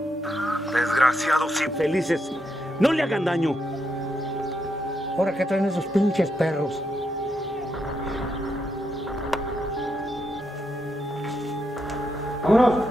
Desgraciados infelices. No le hagan daño. Ahora que traen esos pinches perros. Vámonos.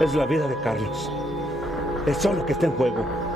Es la vida de Carlos. Es solo lo que está en juego.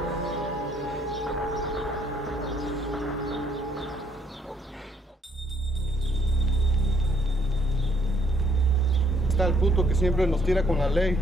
Está el puto que siempre nos tira con la ley.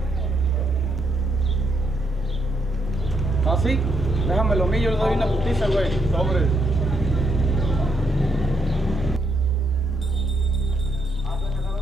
¿Ah, sí? Déjame lo mío, le doy una putiza, güey. Sobre.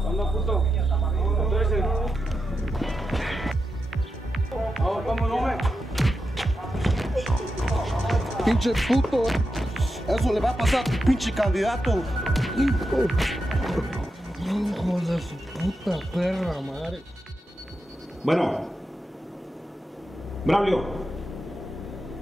Anda, puto. Entonces. Vamos, vamos, hombre. Pinche puto. Eso le va a pasar a tu pinche candidato. Puta perra madre. Bueno, Braulio,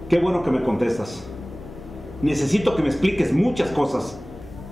qué bueno que me contestas. Necesito que me expliques muchas cosas.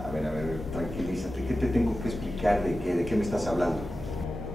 A ver, a ver, tranquilízate. ¿Qué te tengo que explicar? ¿De qué, de qué me estás hablando?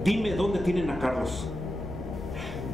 Dime dónde tienen a Carlos.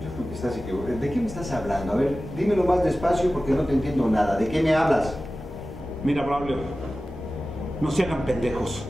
Yo creo que estás equivocado. ¿De qué me estás hablando? A ver, dímelo más despacio porque no te entiendo nada. ¿De qué me hablas? Mira, Braulio, no se hagan pendejos.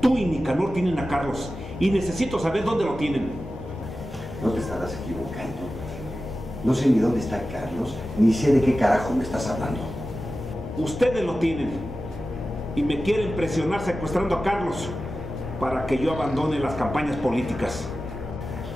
Tú y Nicanor tienen a Carlos y necesito saber dónde lo tienen. No te estarás equivocando. No sé ni dónde está Carlos, ni sé de qué carajo me estás hablando. Ustedes lo tienen y me quieren presionar secuestrando a Carlos para que yo abandone las campañas políticas.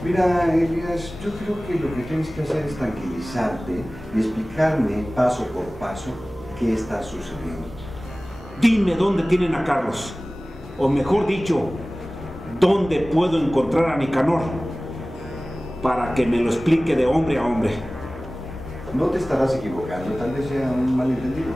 Mira, Elias, yo creo que lo que tienes que hacer es tranquilizarte y explicarme paso por paso qué está sucediendo. Dime dónde tienen a Carlos. O mejor dicho, dónde puedo encontrar a Nicanor para que me lo explique de hombre a hombre. No te estarás equivocando, tal vez sea un malentendido.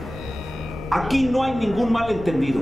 Aquí no hay ningún malentendido.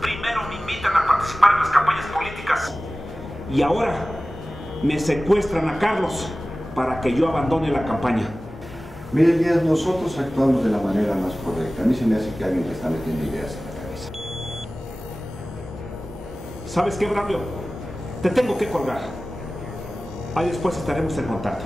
Primero me invitan a participar en las campañas políticas y ahora me secuestran a Carlos para que yo abandone la campaña. Mire, Elías, nosotros actuamos de la manera más correcta. A mí se me hace que alguien le está metiendo ideas ¿Sabes qué, Braulio? Te tengo que colgar. Ahí después estaremos en contacto.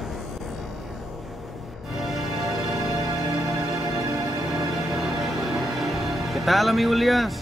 ¿Qué tal, amigo Elías?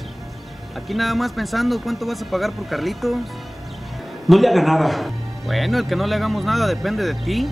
Aquí nada más pensando cuánto vas a pagar por Carlitos. No le haga nada. Bueno, el que no le hagamos nada depende de ti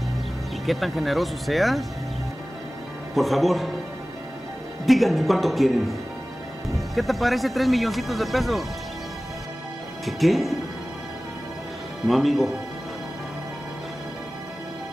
y qué tan generoso seas. Por favor, díganme cuánto quieren. ¿Qué te parece tres milloncitos de pesos? ¿Qué qué? No, amigo.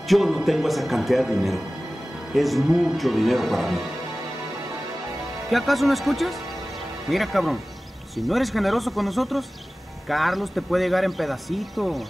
Yo no tengo esa cantidad de dinero. Es mucho dinero para mí. ¿Qué acaso no escuchas? Mira, cabrón, si no eres generoso con nosotros, Carlos te puede llegar en pedacitos.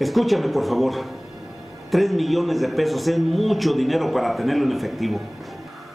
Escúchame, por favor. Tres millones de pesos es mucho dinero para tenerlo en efectivo.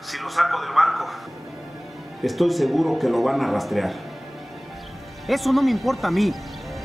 Si lo saco del banco, estoy seguro que lo van a rastrear. Eso no me importa a mí.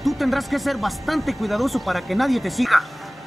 Tú tendrás que ser bastante cuidadoso para que nadie te siga.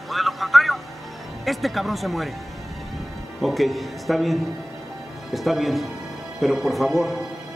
O de lo contrario, este cabrón se muere. Ok, está bien. Está bien. Pero por favor,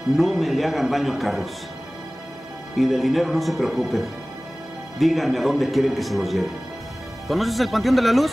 no me le hagan daño a Carlos. Y del dinero no se preocupen. Díganme a dónde quieren que se los lleve. ¿Conoces el Panteón de la Luz?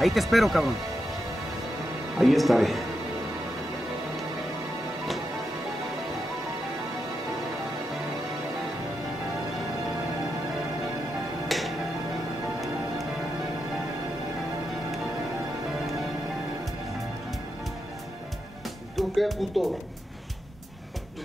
Ahí te espero, cabrón. Ahí estaré.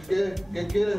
Qué? ¿Qué quieres?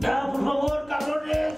¡Ya, por favor, cabrones!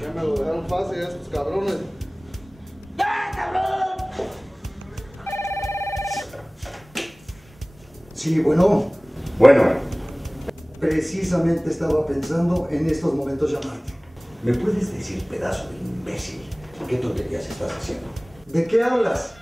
Ya me lo dejaron fácil estos cabrones. ¡Ya, cabrón! Sí, bueno. Bueno. Precisamente estaba pensando en estos momentos llamarte. ¿Me puedes decir, pedazo de imbécil, qué tonterías estás haciendo? ¿De qué hablas?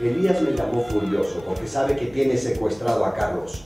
Elías me llamó furioso porque sabe que tiene secuestrado a Carlos.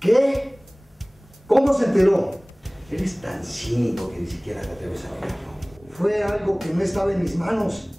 ¿Qué? ¿Cómo se enteró? Eres tan cínico que ni siquiera te atreves a negarlo. Fue algo que no estaba en mis manos.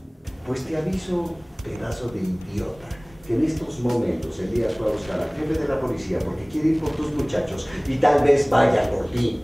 Pues te aviso, pedazo de idiota, que en estos momentos Elías va a buscar al jefe de la policía porque quiere ir por tus muchachos y tal vez vaya por ti.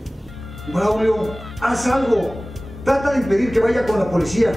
Braulio, haz algo. Trata de impedir que vaya con la policía.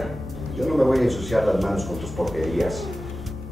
Yo no me voy a ensuciar las manos con tus porquerías.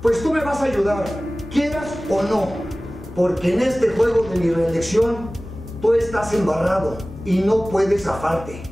Pues tú me vas a ayudar, quieras o no. Porque en este juego de mi reelección, tú estás embarrado y no puedes zafarte.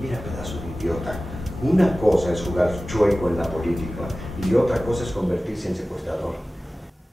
Mira, pedazo de idiota. Una cosa es jugar chueco en la política y otra cosa es convertirse en secuestrador.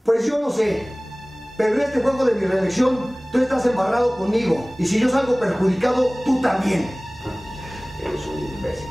Pues yo no sé. Pero en este juego de mi reelección, tú estás embarrado conmigo. Y si yo salgo perjudicado, tú también. Eres un imbécil.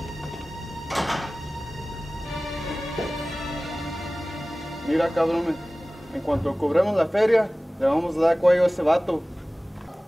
Mira, cabrón, en cuanto cobremos la feria, le vamos a dar cuello a ese vato.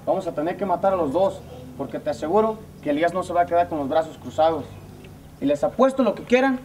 Vamos a tener que matar a los dos, porque te aseguro que Elías no se va a quedar con los brazos cruzados. Y les apuesto lo que quieran,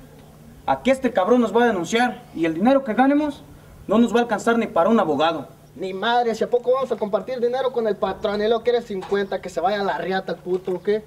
a que este cabrón nos va a denunciar y el dinero que ganemos no nos va a alcanzar ni para un abogado. Ni madre, si a poco vamos a compartir dinero con el patrón, él lo quiere 50, que se vaya a la riata el puto, ¿o qué?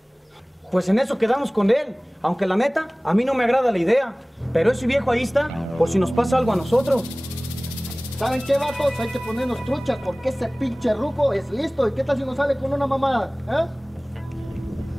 Pues en eso quedamos con él, aunque la neta, a mí no me agrada la idea, pero ese viejo ahí está, por si nos pasa algo a nosotros. ¿Saben qué, vatos? Hay que ponernos truchas porque ese pinche ruco es listo. ¿Y qué tal si nos sale con una mamada? ¿Eh?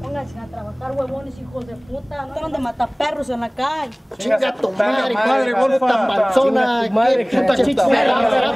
Pónganse a trabajar, huevones, hijos de puta. No de matar perros en la calle. Chinga tu madre, madre, golfa. puta panzona. Madre, qué puta chinga tu chicha. madre.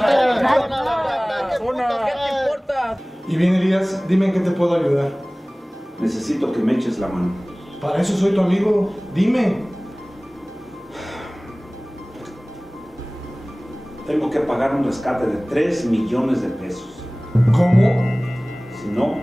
Y bien, Elías, dime en qué te puedo ayudar. Necesito que me eches la mano. Para eso soy tu amigo. Dime. Tengo que pagar un rescate de 3 millones de pesos. ¿Cómo? Si no,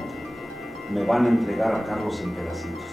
me van a entregar a Carlos en pedacitos.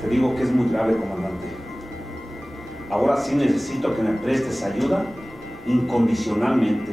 Te digo que es muy grave, comandante. Ahora sí necesito que me prestes ayuda incondicionalmente.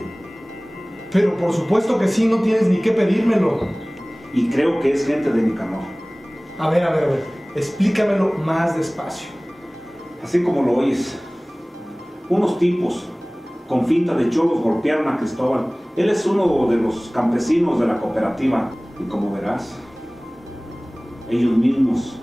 Pero por supuesto que sí, no tienes ni que pedírmelo. Y creo que es gente de Nicanor. A ver, a ver, a ver. Explícamelo más despacio. Así como lo oyes. Unos tipos con finta de cholos golpearon a Cristóbal. Él es uno de los campesinos de la cooperativa. Y como verás, ellos mismos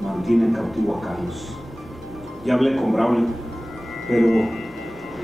mantienen cautivo a Carlos. Ya hablé con Braulio, pero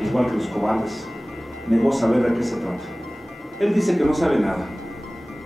igual que los cobardes, negó saber de qué se trata. Él dice que no sabe nada,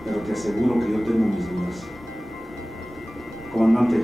pero te aseguro que yo tengo mis dudas. Comandante,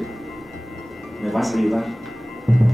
¿me vas a ayudar?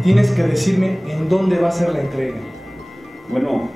Tienes que decirme en dónde va a ser la entrega. Bueno,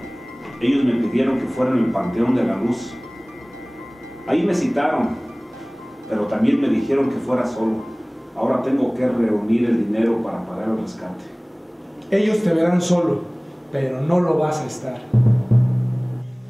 ellos me pidieron que fuera en el Panteón de la Luz. Ahí me citaron, pero también me dijeron que fuera solo. Ahora tengo que reunir el dinero para pagar el rescate. Ellos te verán solo, pero no lo vas a estar.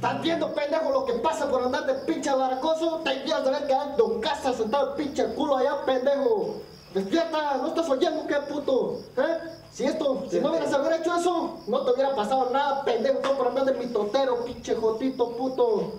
¿Estás viendo, pendejo, lo que pasa por andar de pinche baracoso? Te quieres ver que ando en casa sentado el pinche culo allá, pendejo. Despierta, ¿no estás oyendo qué puto? ¿Eh? Si esto, si no hubieras haber hecho eso, no te hubiera pasado nada, pendejo, todo por andar de mi totero, pinche jotito, puto.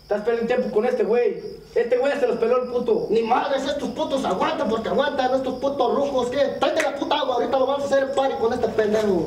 Estás perdiendo tiempo con este güey. Este güey se los peló el puto. Ni madres, estos putos aguantan porque aguantan, estos putos rujos, ¿qué? Tráete la puta agua, ahorita lo vamos a hacer el party con este pendejo.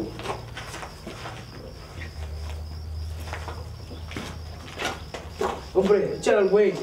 Hombre, échale al güey.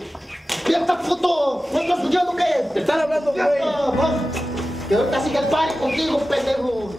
¡Despierta, puto! ¿No estás oyendo qué? Te están hablando, güey. Que ahorita sigue el party contigo, pendejo.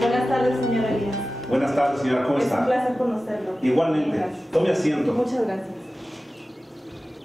Buenas tardes, señora Elías. Buenas tardes, señora, ¿cómo Es un está? placer conocerlo. Igualmente, Gracias. tome asiento. Muchas gracias.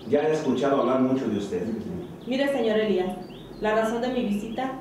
Ya he escuchado hablar mucho de usted. Mire, señor Elías, la razón de mi visita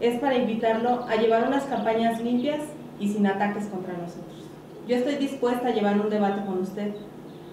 es para invitarlo a llevar unas campañas limpias y sin ataques contra nosotros. Yo estoy dispuesta a llevar un debate con usted,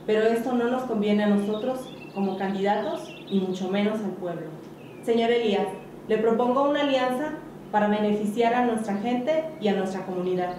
pero esto no nos conviene a nosotros como candidatos y mucho menos al pueblo. Señor Elías, le propongo una alianza para beneficiar a nuestra gente y a nuestra comunidad.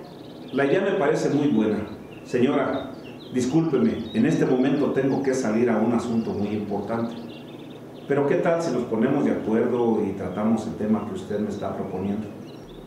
La idea me parece muy buena. Señora, discúlpeme, en este momento tengo que salir a un asunto muy importante. Pero ¿qué tal si nos ponemos de acuerdo y tratamos el tema que usted me está proponiendo?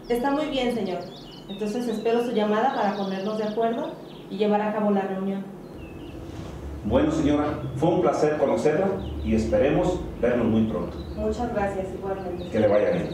Está muy bien, señor. Entonces espero su llamada para ponernos de acuerdo y llevar a cabo la reunión. Bueno, señora, fue un placer conocerla y esperemos vernos muy pronto. Muchas gracias, igualmente. Que le vaya bien.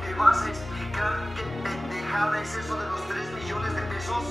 ¿Me vas a explicar qué pendejada es eso de los 3 millones de pesos?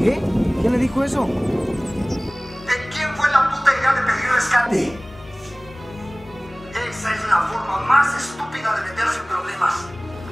¿Qué? ¿Quién le dijo eso? ¿De quién fue la puta idea de pedir rescate? Esa es la forma más estúpida de meterse en problemas.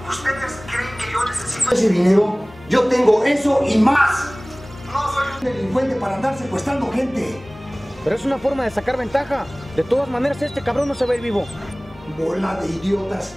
¿Ustedes creen que yo necesito ese dinero? Yo tengo eso y más. No soy un delincuente para andar secuestrando gente. Pero es una forma de sacar ventaja. De todas maneras, este cabrón no se va a ir vivo. Bola de idiotas.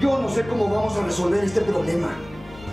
Yo no sé cómo vamos a resolver este problema.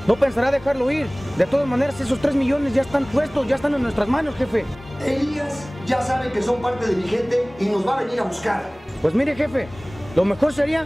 No pensará dejarlo ir. De todas maneras, esos 3 millones ya están puestos, ya están en nuestras manos, jefe. Elías ya sabe que son parte de mi gente y nos va a venir a buscar. Pues mire, jefe, lo mejor sería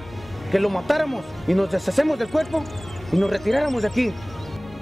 que lo matáramos y nos deshacemos del cuerpo y nos retiráramos de aquí.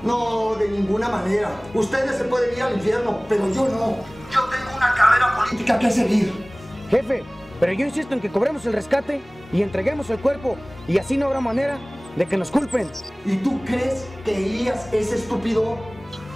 No, de ninguna manera. Ustedes se pueden ir al infierno, pero yo no. Yo tengo una carrera política que seguir. Jefe, pero yo insisto en que cobremos el rescate y entreguemos el cuerpo y así no habrá manera de que nos culpen. ¿Y tú crees que Elías es estúpido?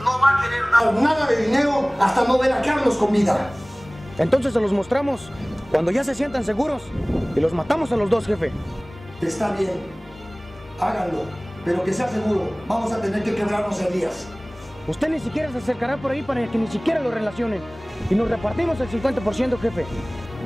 No va a querer dar nada de dinero hasta no ver a Carlos con vida. Entonces se los mostramos cuando ya se sientan seguros y los matamos a los dos, jefe. Está bien. Háganlo. Pero que sea seguro. Vamos a tener que quebrarnos a Elías. Usted ni siquiera se acercará por ahí para que ni siquiera lo relacionen. Y nos repartimos el 50%, jefe.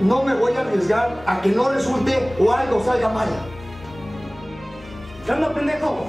No me voy a arriesgar a que no resulte o algo salga mal. ¿Qué onda, pendejo?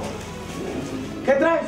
¿Qué traes?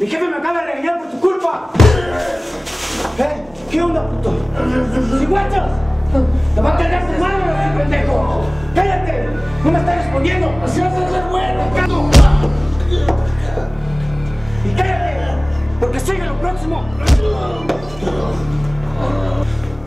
Mi jefe me acaba de regañar por tu culpa. ¿Eh? ¿Qué onda, puto? ¡Ciguachos! ¡Te va a cargar tu mano, pendejo! ¡Cállate! ¡No me estás respondiendo! ¡Así vas a ser bueno, cago! ¡Y cállate! ¡Porque sigue lo próximo!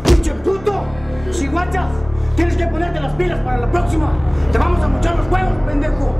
¡Pinche puto! ¡Ciguachas! Tienes que ponerte las pilas para la próxima. Te vamos a muchar los huevos, pendejo.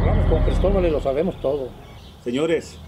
Hablamos con Cristóbal y lo sabemos todo. Señores,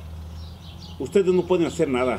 ustedes no pueden hacer nada.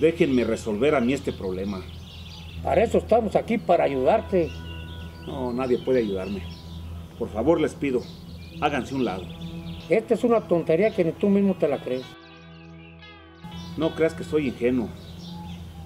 Déjenme resolver a mí este problema. Para eso estamos aquí, para ayudarte. No, nadie puede ayudarme. Por favor, les pido, háganse un lado. Esta es una tontería que ni tú mismo te la crees. No creas que soy ingenuo.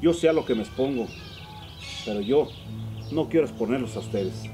Yo sé a lo que me expongo. Pero yo no quiero exponerlos a ustedes.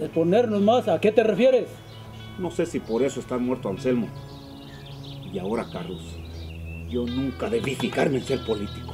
¿Exponernos más? ¿A qué te refieres? No sé si por eso está muerto Anselmo. Y ahora Carlos. Yo nunca debí fijarme en ser político.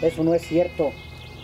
Eso no es cierto.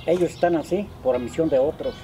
Ellos están así por ambición de otros.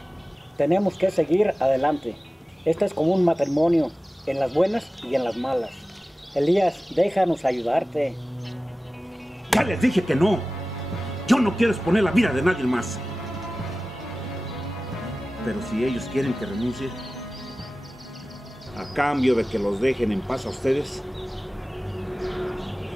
Tenemos que seguir adelante. Esto es como un matrimonio, en las buenas y en las malas. Elías, déjanos ayudarte. Ya les dije que no. Yo no quiero exponer la vida de nadie más. Pero si ellos quieren que renuncie, a cambio de que los dejen en paz a ustedes,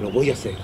lo voy a hacer.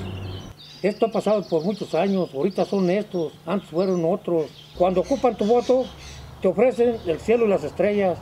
Esto ha pasado por muchos años, ahorita son estos, antes fueron otros. Cuando ocupan tu voto, te ofrecen el cielo y las estrellas.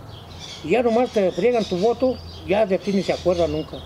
Y ya nomás te friegan tu voto, ya de ti ni se acuerdan nunca.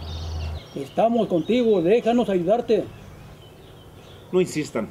Estamos contigo, déjanos ayudarte. No insistan.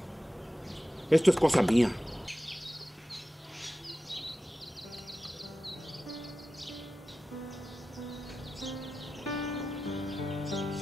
Esto es cosa mía.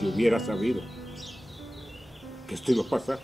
Si hubiera sabido que esto iba a pasar,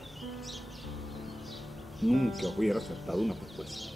nunca hubiera aceptado una propuesta.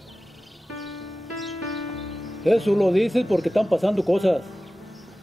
Eso lo dices porque están pasando cosas.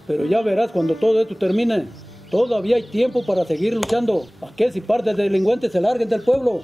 Pero ya verás cuando todo esto termine. Todavía hay tiempo para seguir luchando. ¿A qué si par de delincuentes se larguen del pueblo?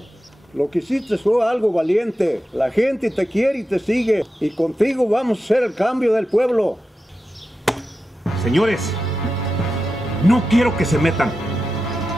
Lo que hiciste fue algo valiente. La gente te quiere y te sigue. Y contigo vamos a hacer el cambio del pueblo. Señores, no quiero que se metan.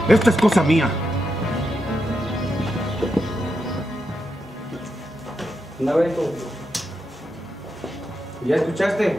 Esta es cosa mía. Anda, Beto. ¿Ya escuchaste?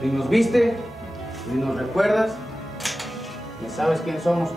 Ni nos viste, ni nos recuerdas, ni sabes quién somos.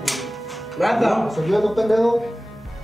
Nada. ¿Soy yo, no, pendejo?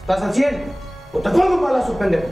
¿Estás al 100? ¿O te pongo un balazo, pendejo?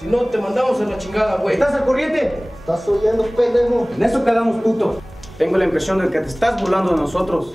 Si no, te mandamos a la chingada, güey. ¿Estás al corriente? ¿Estás oyendo, pendejo? En eso quedamos, puto. Tengo la impresión de que te estás burlando de nosotros.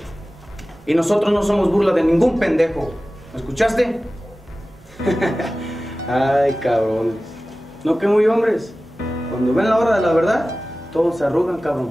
Y nosotros no somos burla de ningún pendejo. ¿Me escuchaste? Ay, cabrón. No que muy hombres. Cuando ven la hora de la verdad, todos se arrugan, cabrón.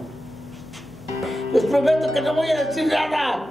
Les prometo que no voy a decir nada.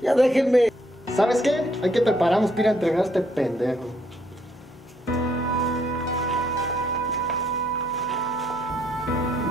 Ya déjenme. ¿Sabes qué? Hay que prepararnos para ir a entregar a este pendejo.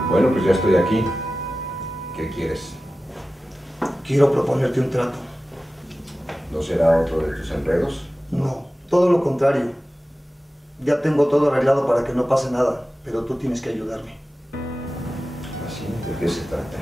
Bueno, pues ya estoy aquí. ¿Qué quieres? Quiero proponerte un trato. ¿No será otro de tus enredos? No, todo lo contrario. Ya tengo todo arreglado para que no pase nada, pero tú tienes que ayudarme. ¿Así? ¿De qué se trata?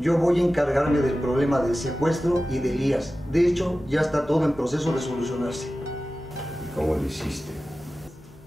Yo voy a encargarme del problema del secuestro y de Elías. De hecho, ya está todo en proceso de solucionarse. ¿Y cómo lo hiciste?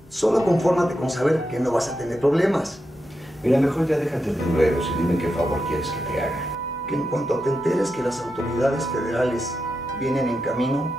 Solo confórmate con saber que no vas a tener problemas. Mira, mejor ya déjate de enredos y dime qué favor quieres que te haga. Que en cuanto te enteres que las autoridades federales vienen en camino,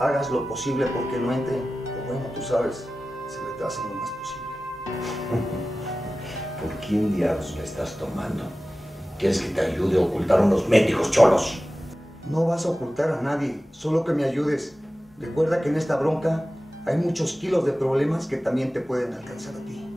hagas lo posible porque no entren, o bueno, tú sabes, se retrasen lo más posible. ¿Por quién diablos me estás tomando? ¿Quieres que te ayude a ocultar unos médicos cholos? No vas a ocultar a nadie, solo que me ayudes. Recuerda que en esta bronca hay muchos kilos de problemas que también te pueden alcanzar a ti.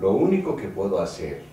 Lo único que puedo hacer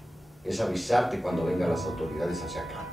es avisarte cuando vengan las autoridades hacia acá.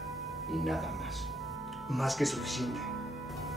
Y nada más. Más que suficiente.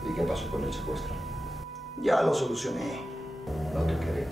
¿Y qué pasó con el secuestro? Ya lo solucioné. No te creo.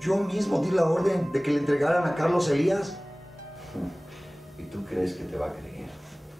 Yo mismo di la orden de que le entregaran a Carlos Elías. ¿Y tú crees que te va a creer?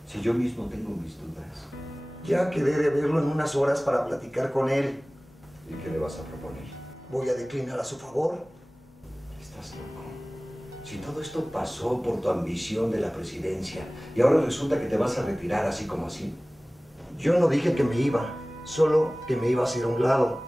Si yo mismo tengo mis dudas. Ya quedé de verlo en unas horas para platicar con él. ¿Y qué le vas a proponer? Voy a declinar a su favor. Estás loco. Si todo esto pasó por tu ambición de la presidencia y ahora resulta que te vas a retirar así como así. Yo no dije que me iba, solo que me iba a hacer a un lado.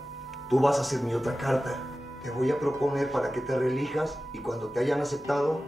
Tú vas a hacer mi otra carta. Te voy a proponer para que te relijas y cuando te hayan aceptado,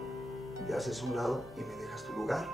te haces un lado y me dejas tu lugar.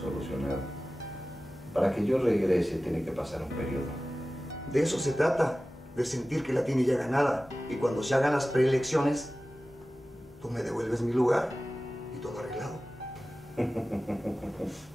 Solucionado. Para que yo regrese tiene que pasar un periodo. De eso se trata, de sentir que la tiene ya ganada. Y cuando se hagan las preelecciones, tú me devuelves mi lugar y todo arreglado.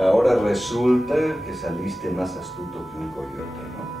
Ahora resulta que saliste más astuto que un coyote, ¿no?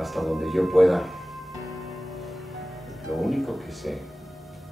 Hasta donde yo pueda. Lo único que sé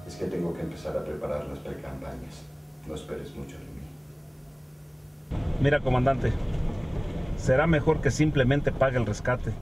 es que tengo que empezar a preparar las precampañas. No esperes mucho de mí. Mira, comandante, será mejor que simplemente pague el rescate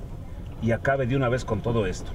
y acabe de una vez con todo esto.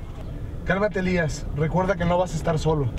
Cálmate, Elías. Recuerda que no vas a estar solo.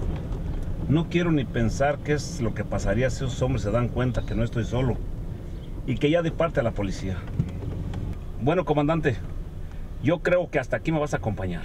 No quiero ni pensar qué es lo que pasaría si esos hombres se dan cuenta que no estoy solo y que ya de parte a la policía. Bueno, comandante, yo creo que hasta aquí me vas a acompañar.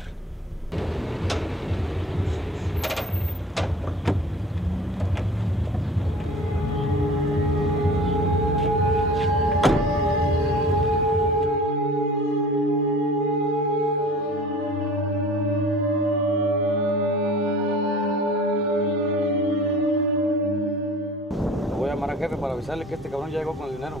Avisarle que este cabrón ya llegó con el dinero.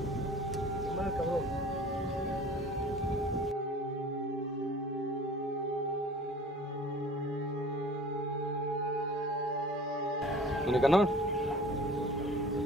Don Nicanor,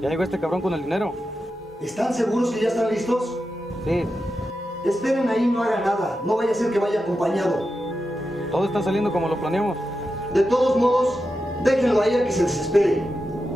ya llegó este cabrón con el dinero. ¿Están seguros que ya están listos? Sí. Esperen ahí, no hagan nada. No vaya a ser que vaya acompañado. Todo está saliendo como lo planeamos. De todos modos, déjenlo ahí a que se desespere.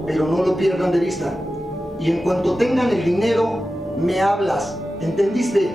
Pero no lo pierdan de vista. Y en cuanto tengan el dinero, me hablas. ¿Entendiste?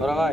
Ahora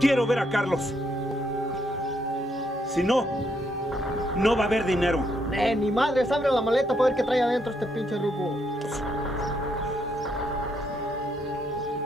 Quiero ver a Carlos. Si no, no va a haber dinero. Eh, ni madres, abre la maleta para ver qué trae adentro este pinche rubo.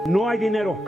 No hay dinero.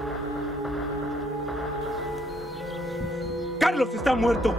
Carlos está muerto.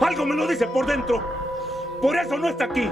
Algo me lo dice por dentro. Por eso no está aquí.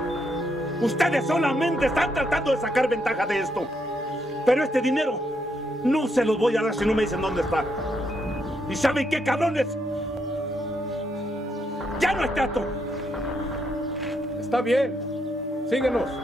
Ustedes solamente están tratando de sacar ventaja de esto. Pero este dinero no se los voy a dar si no me dicen dónde está. ¿Y saben qué, cabrones? Ya no hay trato. Está bien. Síguenos.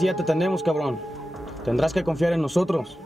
Ya te tenemos, cabrón. Tendrás que confiar en nosotros.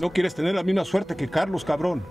No quieres tener la misma suerte que Carlos, cabrón.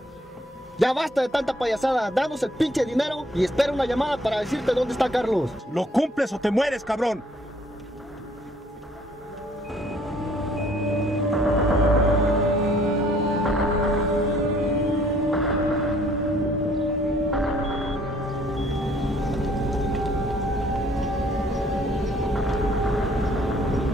Ya basta de tanta payasada. Danos el pinche dinero y espera una llamada para decirte dónde está Carlos. ¿Lo cumples o te mueres, cabrón?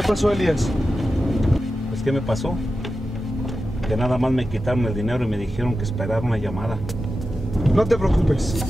¿Qué pasó, Elías? Pues, ¿qué me pasó? Que nada más me quitaron el dinero y me dijeron que esperara una llamada. No te preocupes.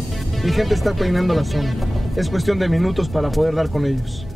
Mi gente está peinando la zona. Es cuestión de minutos para poder dar con ellos.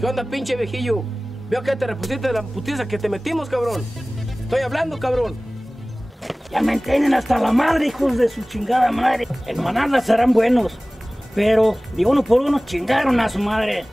¿Qué onda, pinche viejillo? Veo que te repusiste de la putiza que te metimos, cabrón. estoy hablando, cabrón. Ya me entienden hasta la madre, hijos de su chingada madre. En manada serán buenos, pero de uno por uno chingaron a su madre.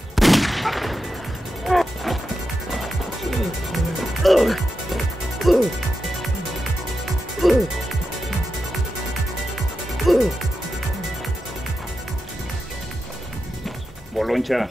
Boloncha,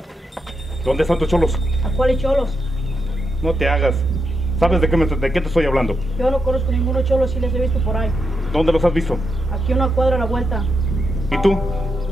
¿dónde están tus cholos? ¿A cuáles cholos? No te hagas. ¿Sabes de qué, me- de qué te estoy hablando? Yo no conozco ninguno cholos si les he visto por ahí. ¿Dónde los has visto? Aquí una cuadra a la vuelta. ¿Y tú?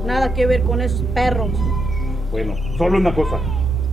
Nada que ver con esos perros. Bueno, solo una cosa.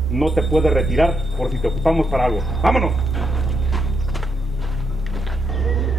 No te puedes retirar por si te ocupamos para algo. ¡Vámonos!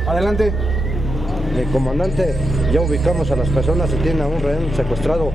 Adelante. Mi comandante, ya ubicamos a las personas y tienen a un rehén secuestrado.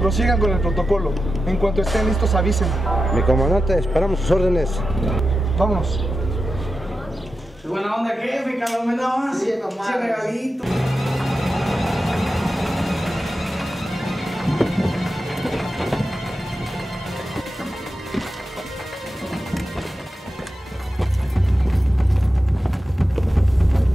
Prosigan con el protocolo. En cuanto estén listos, avisen. Mi comandante, esperamos sus órdenes. Vámonos. Buena onda, jefe, cabrón, me da más. Sí, Ese regalito.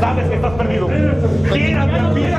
Sabes que estás perdido. Tírate al piso.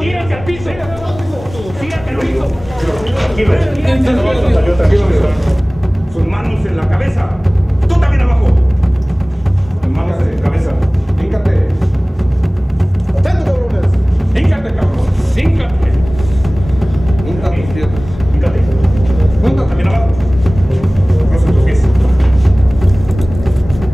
Tírate al piso. Tírate al piso. Tranquilo. Tranquilo. Sus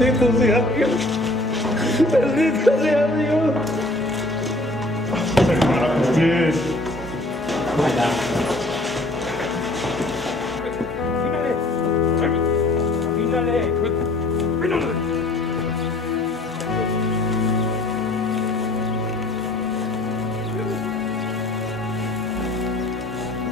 Bendito sea Dios. Bendito sea Dios. Tus pies.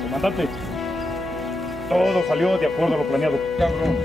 Comandante, todo salió de acuerdo a lo planeado. Cabrón.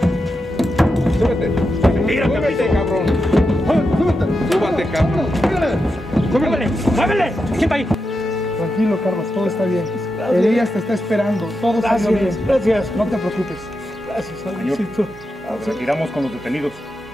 Súbete. Piso. cabrón. Súbete. Súbete, cabrón. ¡Muévele! ¡Muévele! Sienta ahí. Tranquilo, Carlos, todo está bien. Elías te está esperando. Todo Gracias, bien. gracias. No te preocupes. Gracias, Señor, retiramos con los detenidos.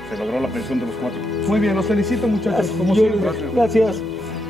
Se logró la pensión de los cuatro. Muy bien, los felicito, muchachos. Como Dios- siempre. Gracias.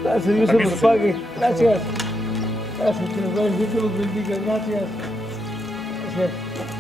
Gracias, Dios se Permiso, los pague. Gracias. Gracias, que se los bendiga. Gracias. Gracias.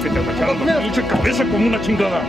Que te agacharon la pinche cabeza como una chingada.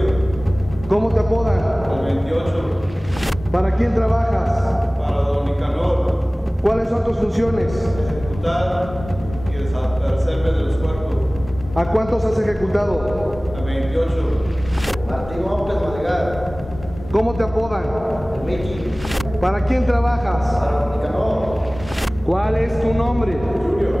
¿Cuál es tu nombre? Junior.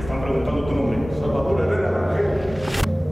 Están preguntando tu nombre. Salvador Herrera.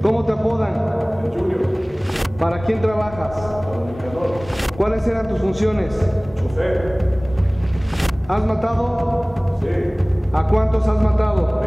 ¿Cómo te apodan? Junior. ¿Para quién trabajas? Para Nicanor. ¿Cuáles eran tus funciones? Chofer. ¿Has matado? Sí. ¿A cuántos has matado?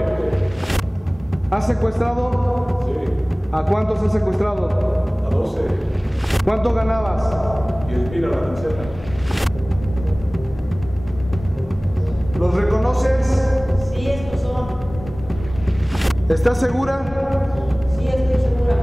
¿Has secuestrado? Sí. ¿A cuántos has secuestrado? A 12. ¿Cuánto ganabas? 10 mil a la quincena. ¿Los reconoces? Sí, estos son. ¿Estás segura? Sí, estoy segura.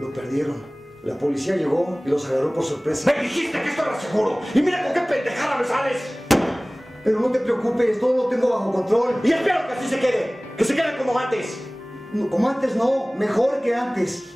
Lo perdieron. La policía llegó y los agarró por sorpresa. ¡Me dijiste que esto era seguro! ¡Y mira con qué pendejada me sales! Pero no te preocupes, todo lo tengo bajo control. Y espero que así se quede. Que se quede como antes. No, como antes no, mejor que antes.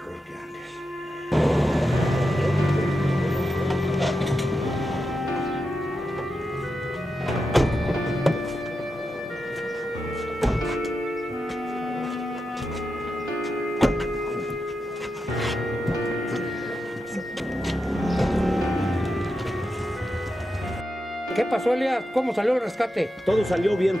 Pasó, Elías? ¿Cómo salió el rescate? Todo salió bien.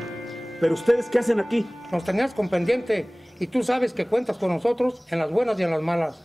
¿Pero ustedes qué hacen aquí? Nos tenías con pendiente y tú sabes que cuentas con nosotros en las buenas y en las malas.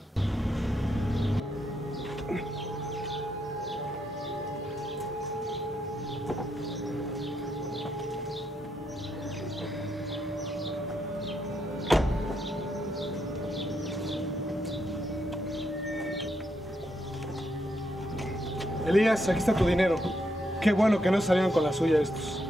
Elías, aquí está tu dinero. Qué bueno que no salieron con la suya estos.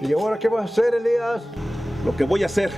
¿Y ahora qué vas a hacer, Elías? Lo que voy a hacer,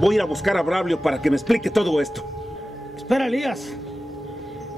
voy a ir a buscar a Braulio para que me explique todo esto. Espera, Elías.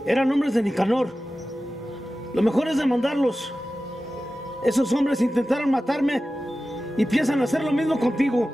Eran hombres de Nicanor. Lo mejor es demandarlos. Esos hombres intentaron matarme y piensan hacer lo mismo contigo.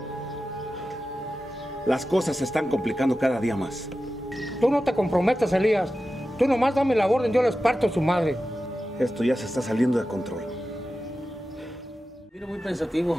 Las cosas se están complicando cada día más. Tú no te comprometas, Elías. Tú nomás dame la orden, yo les parto a su madre. Esto ya se está saliendo de control. Mira, muy pensativo.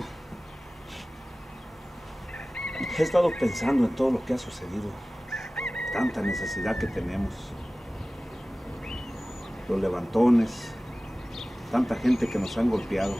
He estado pensando en todo lo que ha sucedido. Tanta necesidad que tenemos. Los levantones. Tanta gente que nos han golpeado.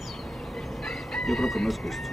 Yo creo que no es justo.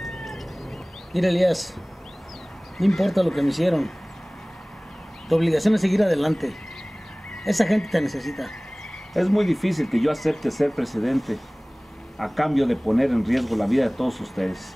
Mira, Elías. No importa lo que me hicieron. Tu obligación es seguir adelante. Esa gente te necesita. Es muy difícil que yo acepte ser presidente a cambio de poner en riesgo la vida de todos ustedes.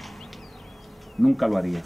Nunca lo haría.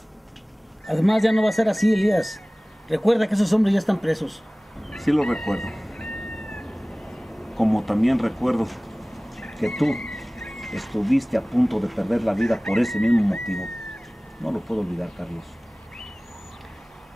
Además, ya no va a ser así, Elías. Recuerda que esos hombres ya están presos. Sí lo recuerdo. Como también recuerdo que tú estuviste a punto de perder la vida por ese mismo motivo. No lo puedo olvidar, Carlos.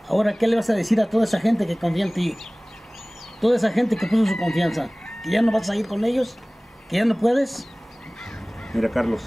Ahora, ¿qué le vas a decir a toda esa gente que confía en ti? Toda esa gente que puso su confianza. ¿Que ya no vas a ir con ellos? ¿Que ya no puedes? Mira, Carlos,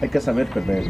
hay que saber perder.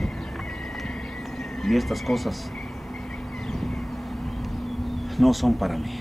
Y estas cosas no son para mí.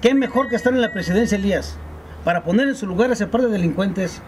¿Qué mejor que estar en la presidencia, Elías? Para poner en su lugar a ese par de delincuentes.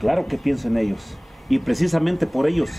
Claro que pienso en ellos. Y precisamente por ellos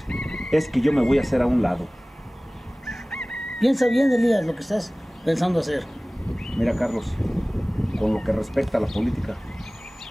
es que yo me voy a hacer a un lado. Piensa bien, Elías, lo que estás pensando hacer. Mira, Carlos, con lo que respecta a la política,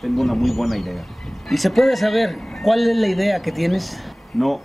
tengo una muy buena idea. ¿Y se puede saber cuál es la idea que tienes? No,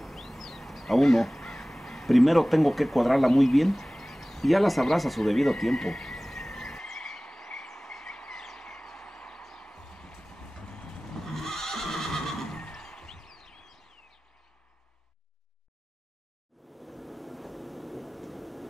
aún no. Primero tengo que cuadrarla muy bien y ya la sabrás a su debido tiempo.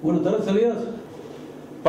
Buenas tardes, Elías.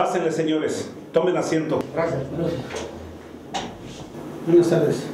Pásenle, señores. Tomen asiento. Gracias. Buenas tardes.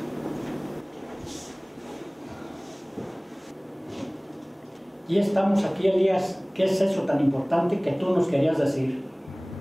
Y estamos aquí, Elías. ¿Qué es eso tan importante que tú nos querías decir?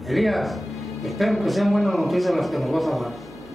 Elías, espero que sean buenas noticias las que nos vas a dar.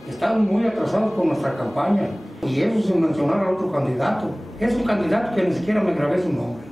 Estamos muy atrasados con nuestra campaña. Y eso sin mencionar al otro candidato. Es un candidato que ni siquiera me grabé su nombre.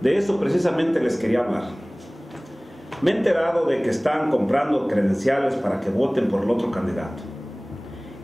De eso precisamente les quería hablar. Me he enterado de que están comprando credenciales para que voten por el otro candidato.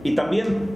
Y también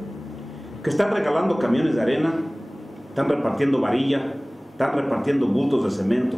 que están regalando camiones de arena, están repartiendo varilla, están repartiendo bultos de cemento.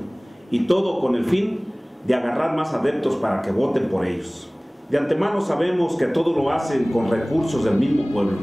Y todo con el fin de agarrar más adeptos para que voten por ellos. De antemano sabemos que todo lo hacen con recursos del mismo pueblo.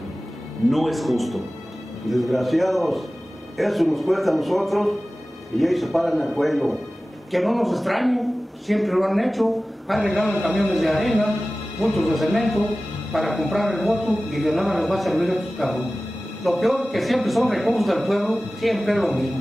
No es justo. Desgraciados, eso nos cuesta a nosotros y ellos se paran el cuello. Que no nos extrañe, siempre lo han hecho, han regalado camiones de arena, puntos de cemento para comprar el voto y de nada les va a servir a estos cabrones. Lo peor que siempre son recursos del pueblo, siempre lo mismo.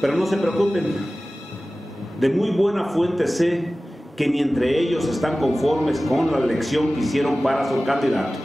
Pero no se preocupen, de muy buena fuente sé que ni entre ellos están conformes con la elección que hicieron para su candidato.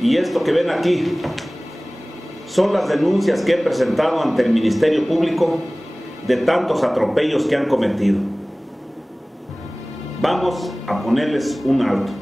Y esto que ven aquí son las denuncias que he presentado ante el Ministerio Público de tantos atropellos que han cometido. Vamos a ponerles un alto.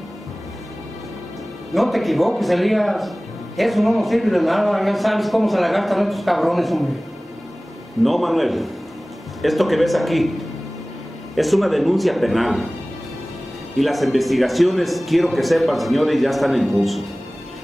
No te equivoques, Elías. Eso no nos sirve de nada. Ya sabes cómo se la gastan estos cabrones, hombre. No, Manuel. Esto que ves aquí es una denuncia penal. Y las investigaciones, quiero que sepan, señores, ya están en curso.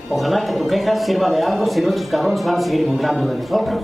Ojalá que tu queja sirva de algo si nuestros cabrones van a seguir burlando de nosotros.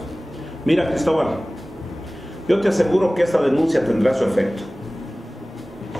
Mira, Cristóbal, yo te aseguro que esta denuncia tendrá su efecto.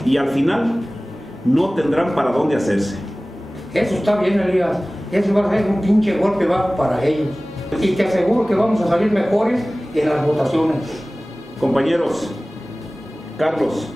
Y al final no tendrán para dónde hacerse. Eso está bien, Elías. Ese va a ser un pinche golpe bajo para ellos. Y te aseguro que vamos a salir mejores en las votaciones. Compañeros, Carlos,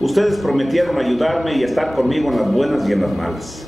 ustedes prometieron ayudarme y estar conmigo en las buenas y en las malas.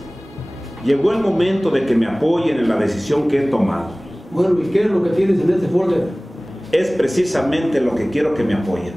Llegó el momento de que me apoyen en la decisión que he tomado. Bueno, ¿y qué es lo que tienes en este folder? Es precisamente lo que quiero que me apoyen.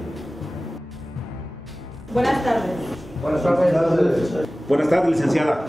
Buenas tardes. Buenas tardes. Buenas tardes, licenciada.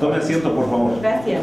Tome asiento, por favor. Gracias.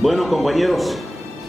Bueno, compañeros,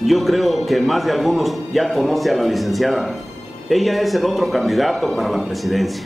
yo creo que más de algunos ya conoce a la licenciada. Ella es el otro candidato para la presidencia.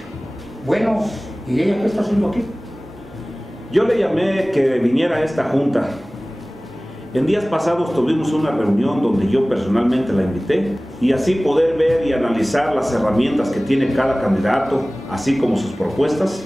Bueno, ¿y ella qué está haciendo aquí? Yo le llamé que viniera a esta junta. En días pasados tuvimos una reunión donde yo personalmente la invité y así poder ver y analizar las herramientas que tiene cada candidato, así como sus propuestas,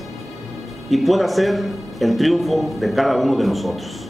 y pueda ser el triunfo de cada uno de nosotros.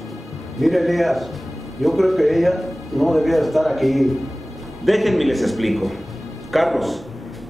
Mire, Elías, yo creo que ella no debía estar aquí. Déjenme y les explico. Carlos,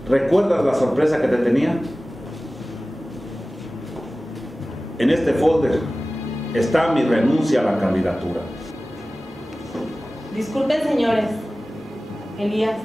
¿recuerdas la sorpresa que te tenía? En este folder está mi renuncia a la candidatura. Disculpen, señores. Elías,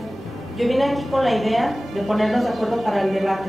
yo vine aquí con la idea de ponernos de acuerdo para el debate,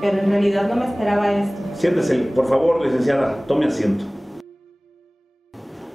pero en realidad no me esperaba esto. Siéntese, por favor, licenciada, tome asiento.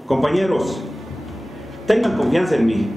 Compañeros, tengan confianza en mí.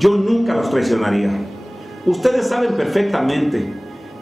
Yo nunca los traicionaría. Ustedes saben perfectamente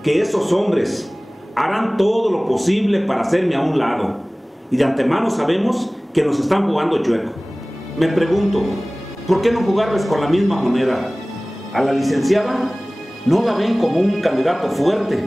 que esos hombres harán todo lo posible para hacerme a un lado. Y de antemano sabemos que nos están jugando chueco. Me pregunto, ¿por qué no jugarles con la misma moneda? A la licenciada no la ven como un candidato fuerte.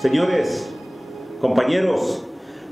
Señores, compañeros,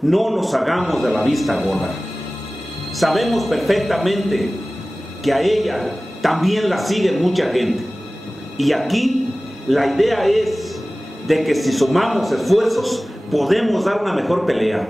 no nos hagamos de la vista gorda. Sabemos perfectamente que a ella también la sigue mucha gente. Y aquí la idea es de que si sumamos esfuerzos podemos dar una mejor pelea.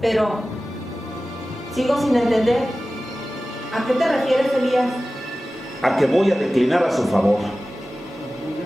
Pero sigo sin entender. ¿A qué te refieres, Elías? A que voy a declinar a su favor.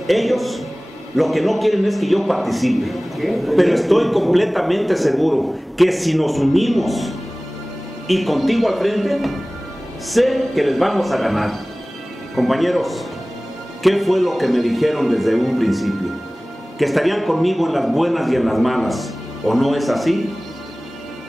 Ellos lo que no quieren es que yo participe. Pero estoy completamente seguro que si nos unimos y contigo al frente, sé que les vamos a ganar. Compañeros, ¿qué fue lo que me dijeron desde un principio? Que estarían conmigo en las buenas y en las malas. ¿O no es así?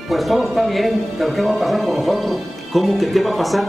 Pues todo está bien, pero ¿qué va a pasar con nosotros? ¿Cómo que qué va a pasar?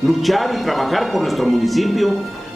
Luchar y trabajar por nuestro municipio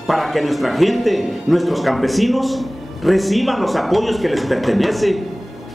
para que nuestra gente, nuestros campesinos, reciban los apoyos que les pertenece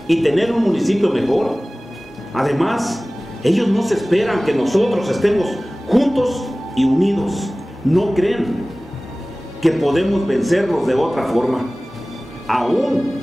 y tener un municipio mejor. Además, ellos no se esperan que nosotros estemos juntos y unidos. No creen que podemos vencerlos de otra forma. Aún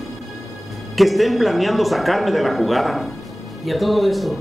que estén planeando sacarme de la jugada. Y a todo esto,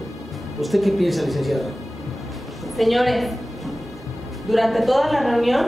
¿usted qué piensa, licenciada? Señores, Durante toda la reunión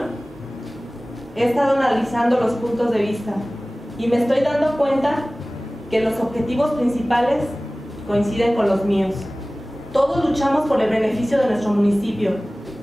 he estado analizando los puntos de vista y me estoy dando cuenta que los objetivos principales coinciden con los míos. Todos luchamos por el beneficio de nuestro municipio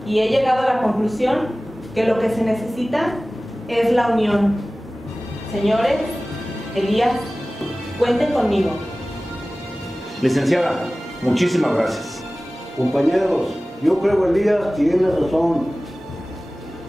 y he llegado a la conclusión que lo que se necesita es la unión. Señores, Elías, cuenten conmigo. Licenciada, muchísimas gracias. Compañeros, yo creo Elías tiene razón.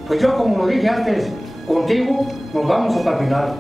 Pues yo, como lo dije antes, contigo nos vamos hasta el final.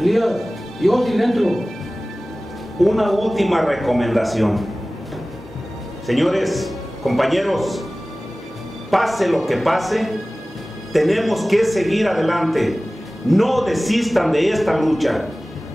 Elías, yo sí dentro. Una última recomendación. Señores, compañeros, pase lo que pase, tenemos que seguir adelante. No desistan de esta lucha.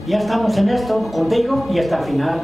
Ya estamos en esto contigo y hasta el final.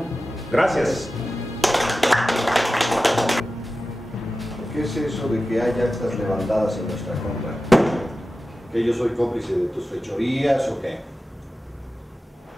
Gracias. ¿Qué es eso de que hay actas levantadas en nuestra contra? ¿Que yo soy cómplice de tus fechorías o qué?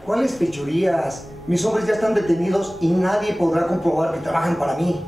¿Cuáles fechorías? Mis hombres ya están detenidos y nadie podrá comprobar que trabajan para mí.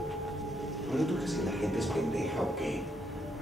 Bueno, ¿tú crees que la gente es pendeja o qué?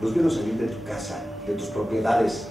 Los vieron salir de tu casa, de tus propiedades.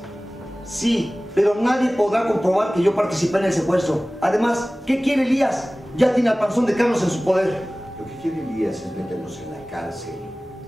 Sí, pero nadie podrá comprobar que yo participé en el secuestro. Además, ¿qué quiere Elías? Ya tiene al panzón de Carlos en su poder. Lo que quiere Elías es meternos en la cárcel.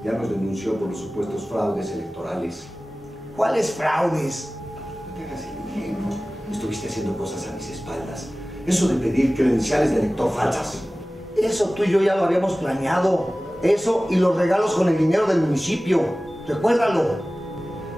Ya nos denunció por los supuestos fraudes electorales. ¿Cuáles fraudes? No te hagas el. Estuviste haciendo cosas a mis espaldas. Eso de pedir credenciales de elector falsas. Eso tú y yo ya lo habíamos planeado. Eso y los regalos con el dinero del municipio. Recuérdalo.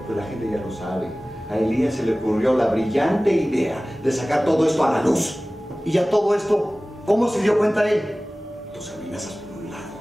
Pero la gente ya lo sabe. A Elías se le ocurrió la brillante idea de sacar todo esto a la luz. Y ya todo esto, ¿cómo se dio cuenta él? Tus amenazas por un lado,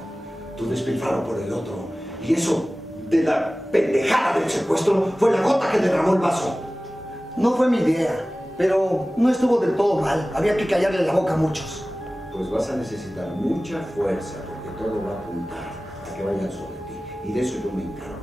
tu despilfarro por el otro. Y eso de la pendejada del secuestro fue la gota que derramó el vaso. No fue mi idea, pero no estuvo del todo mal. Había que callarle la boca a muchos. Pues vas a necesitar mucha fuerza porque todo va a apuntar a que vayan sobre ti. Y de eso yo me encargo.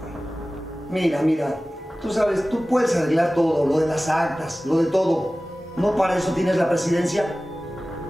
Mira, mira, tú sabes, tú puedes arreglar todo, lo de las actas, lo de todo. ¿No para eso tienes la presidencia?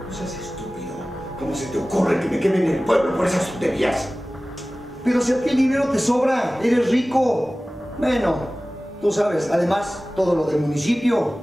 No seas estúpido. ¿Cómo se te ocurre que me quemen el pueblo por esas tonterías? Pero si a ti el dinero te sobra, eres rico. Bueno, tú sabes, además, todo lo del municipio.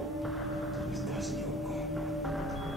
Estás loco.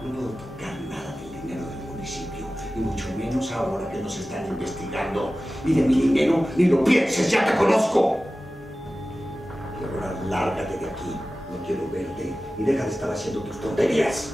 No puedo tocar nada del dinero del municipio, y mucho menos ahora que nos están investigando. Y de mi dinero ni lo pienses, ya te conozco. Y ahora lárgate de aquí. No quiero verte y deja de estar haciendo tus tonterías.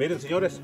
Miren, señores,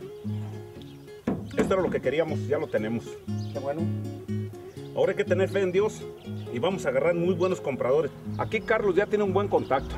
esto era lo que queríamos, ya lo tenemos. Qué bueno. Ahora hay que tener fe en Dios y vamos a agarrar muy buenos compradores. Aquí Carlos ya tiene un buen contacto.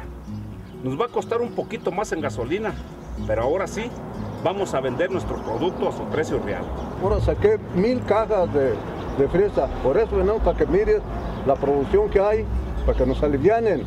Nos va a costar un poquito más en gasolina, pero ahora sí vamos a vender nuestro producto a su precio real. Ahora saqué mil cajas de, de fresa. Por eso venimos para que mires la producción que hay, para que nos alivianen.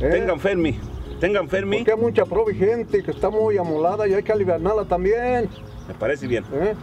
¿eh? Tengan fe en mí, tengan fe en mí. Porque hay mucha prove gente que está muy amolada y hay que aliviarla también. Me parece bien. ¿Eh?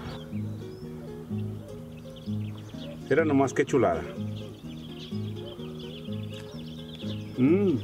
Mira nomás qué chulada. Mm.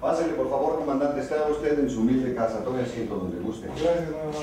Pásale, por favor, comandante. Está usted en su humilde casa. Tome asiento donde guste. Gracias, nada más.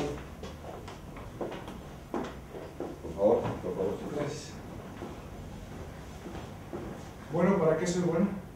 Por favor, por favor. Gracias. Bueno, ¿para qué soy bueno?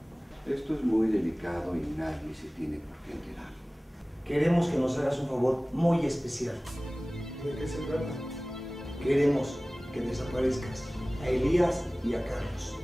Esto es muy delicado y nadie se tiene por qué enterar. Queremos que nos hagas un favor muy especial. ¿De qué se trata? Queremos que desaparezcas a Elías y a Carlos.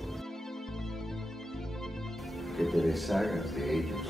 Que te deshagas de ellos.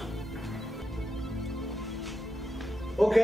Ok,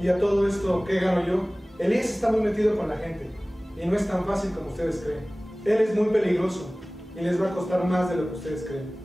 y a todo esto, ¿qué gano yo? Elías está muy metido con la gente y no es tan fácil como ustedes creen. Él es muy peligroso y les va a costar más de lo que ustedes creen.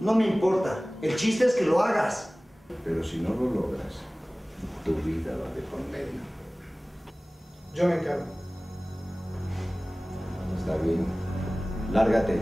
No me importa. El chiste es que lo hagas. Pero si no lo logras, tu vida va de por medio. Yo me encargo. Está bien. Lárgate.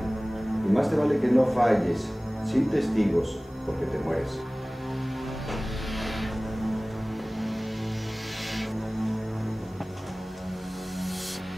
Y más te vale que no falles, sin testigos, porque te mueres.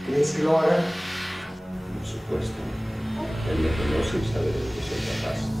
¿Crees que lo haga? Por supuesto. Él me conoce y sabe de lo que soy capaz.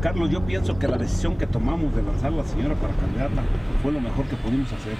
Carlos, yo pienso que la decisión que tomamos de lanzar a la señora para candidata fue lo mejor que pudimos hacer.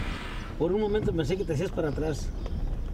Por un momento pensé que te hacías para atrás,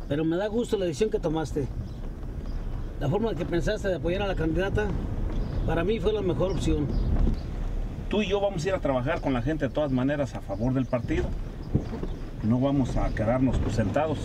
pero me da gusto la decisión que tomaste. La forma que pensaste de apoyar a la candidata, para mí fue la mejor opción. Tú y yo vamos a ir a trabajar con la gente de todas maneras a favor del partido. No vamos a quedarnos sentados.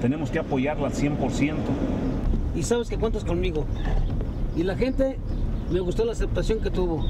Tenemos que apoyarla al 100%. Y sabes que cuentas conmigo. Y la gente me gustó la aceptación que tuvo.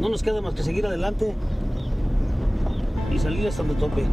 No nos queda más que seguir adelante y salir hasta el tope.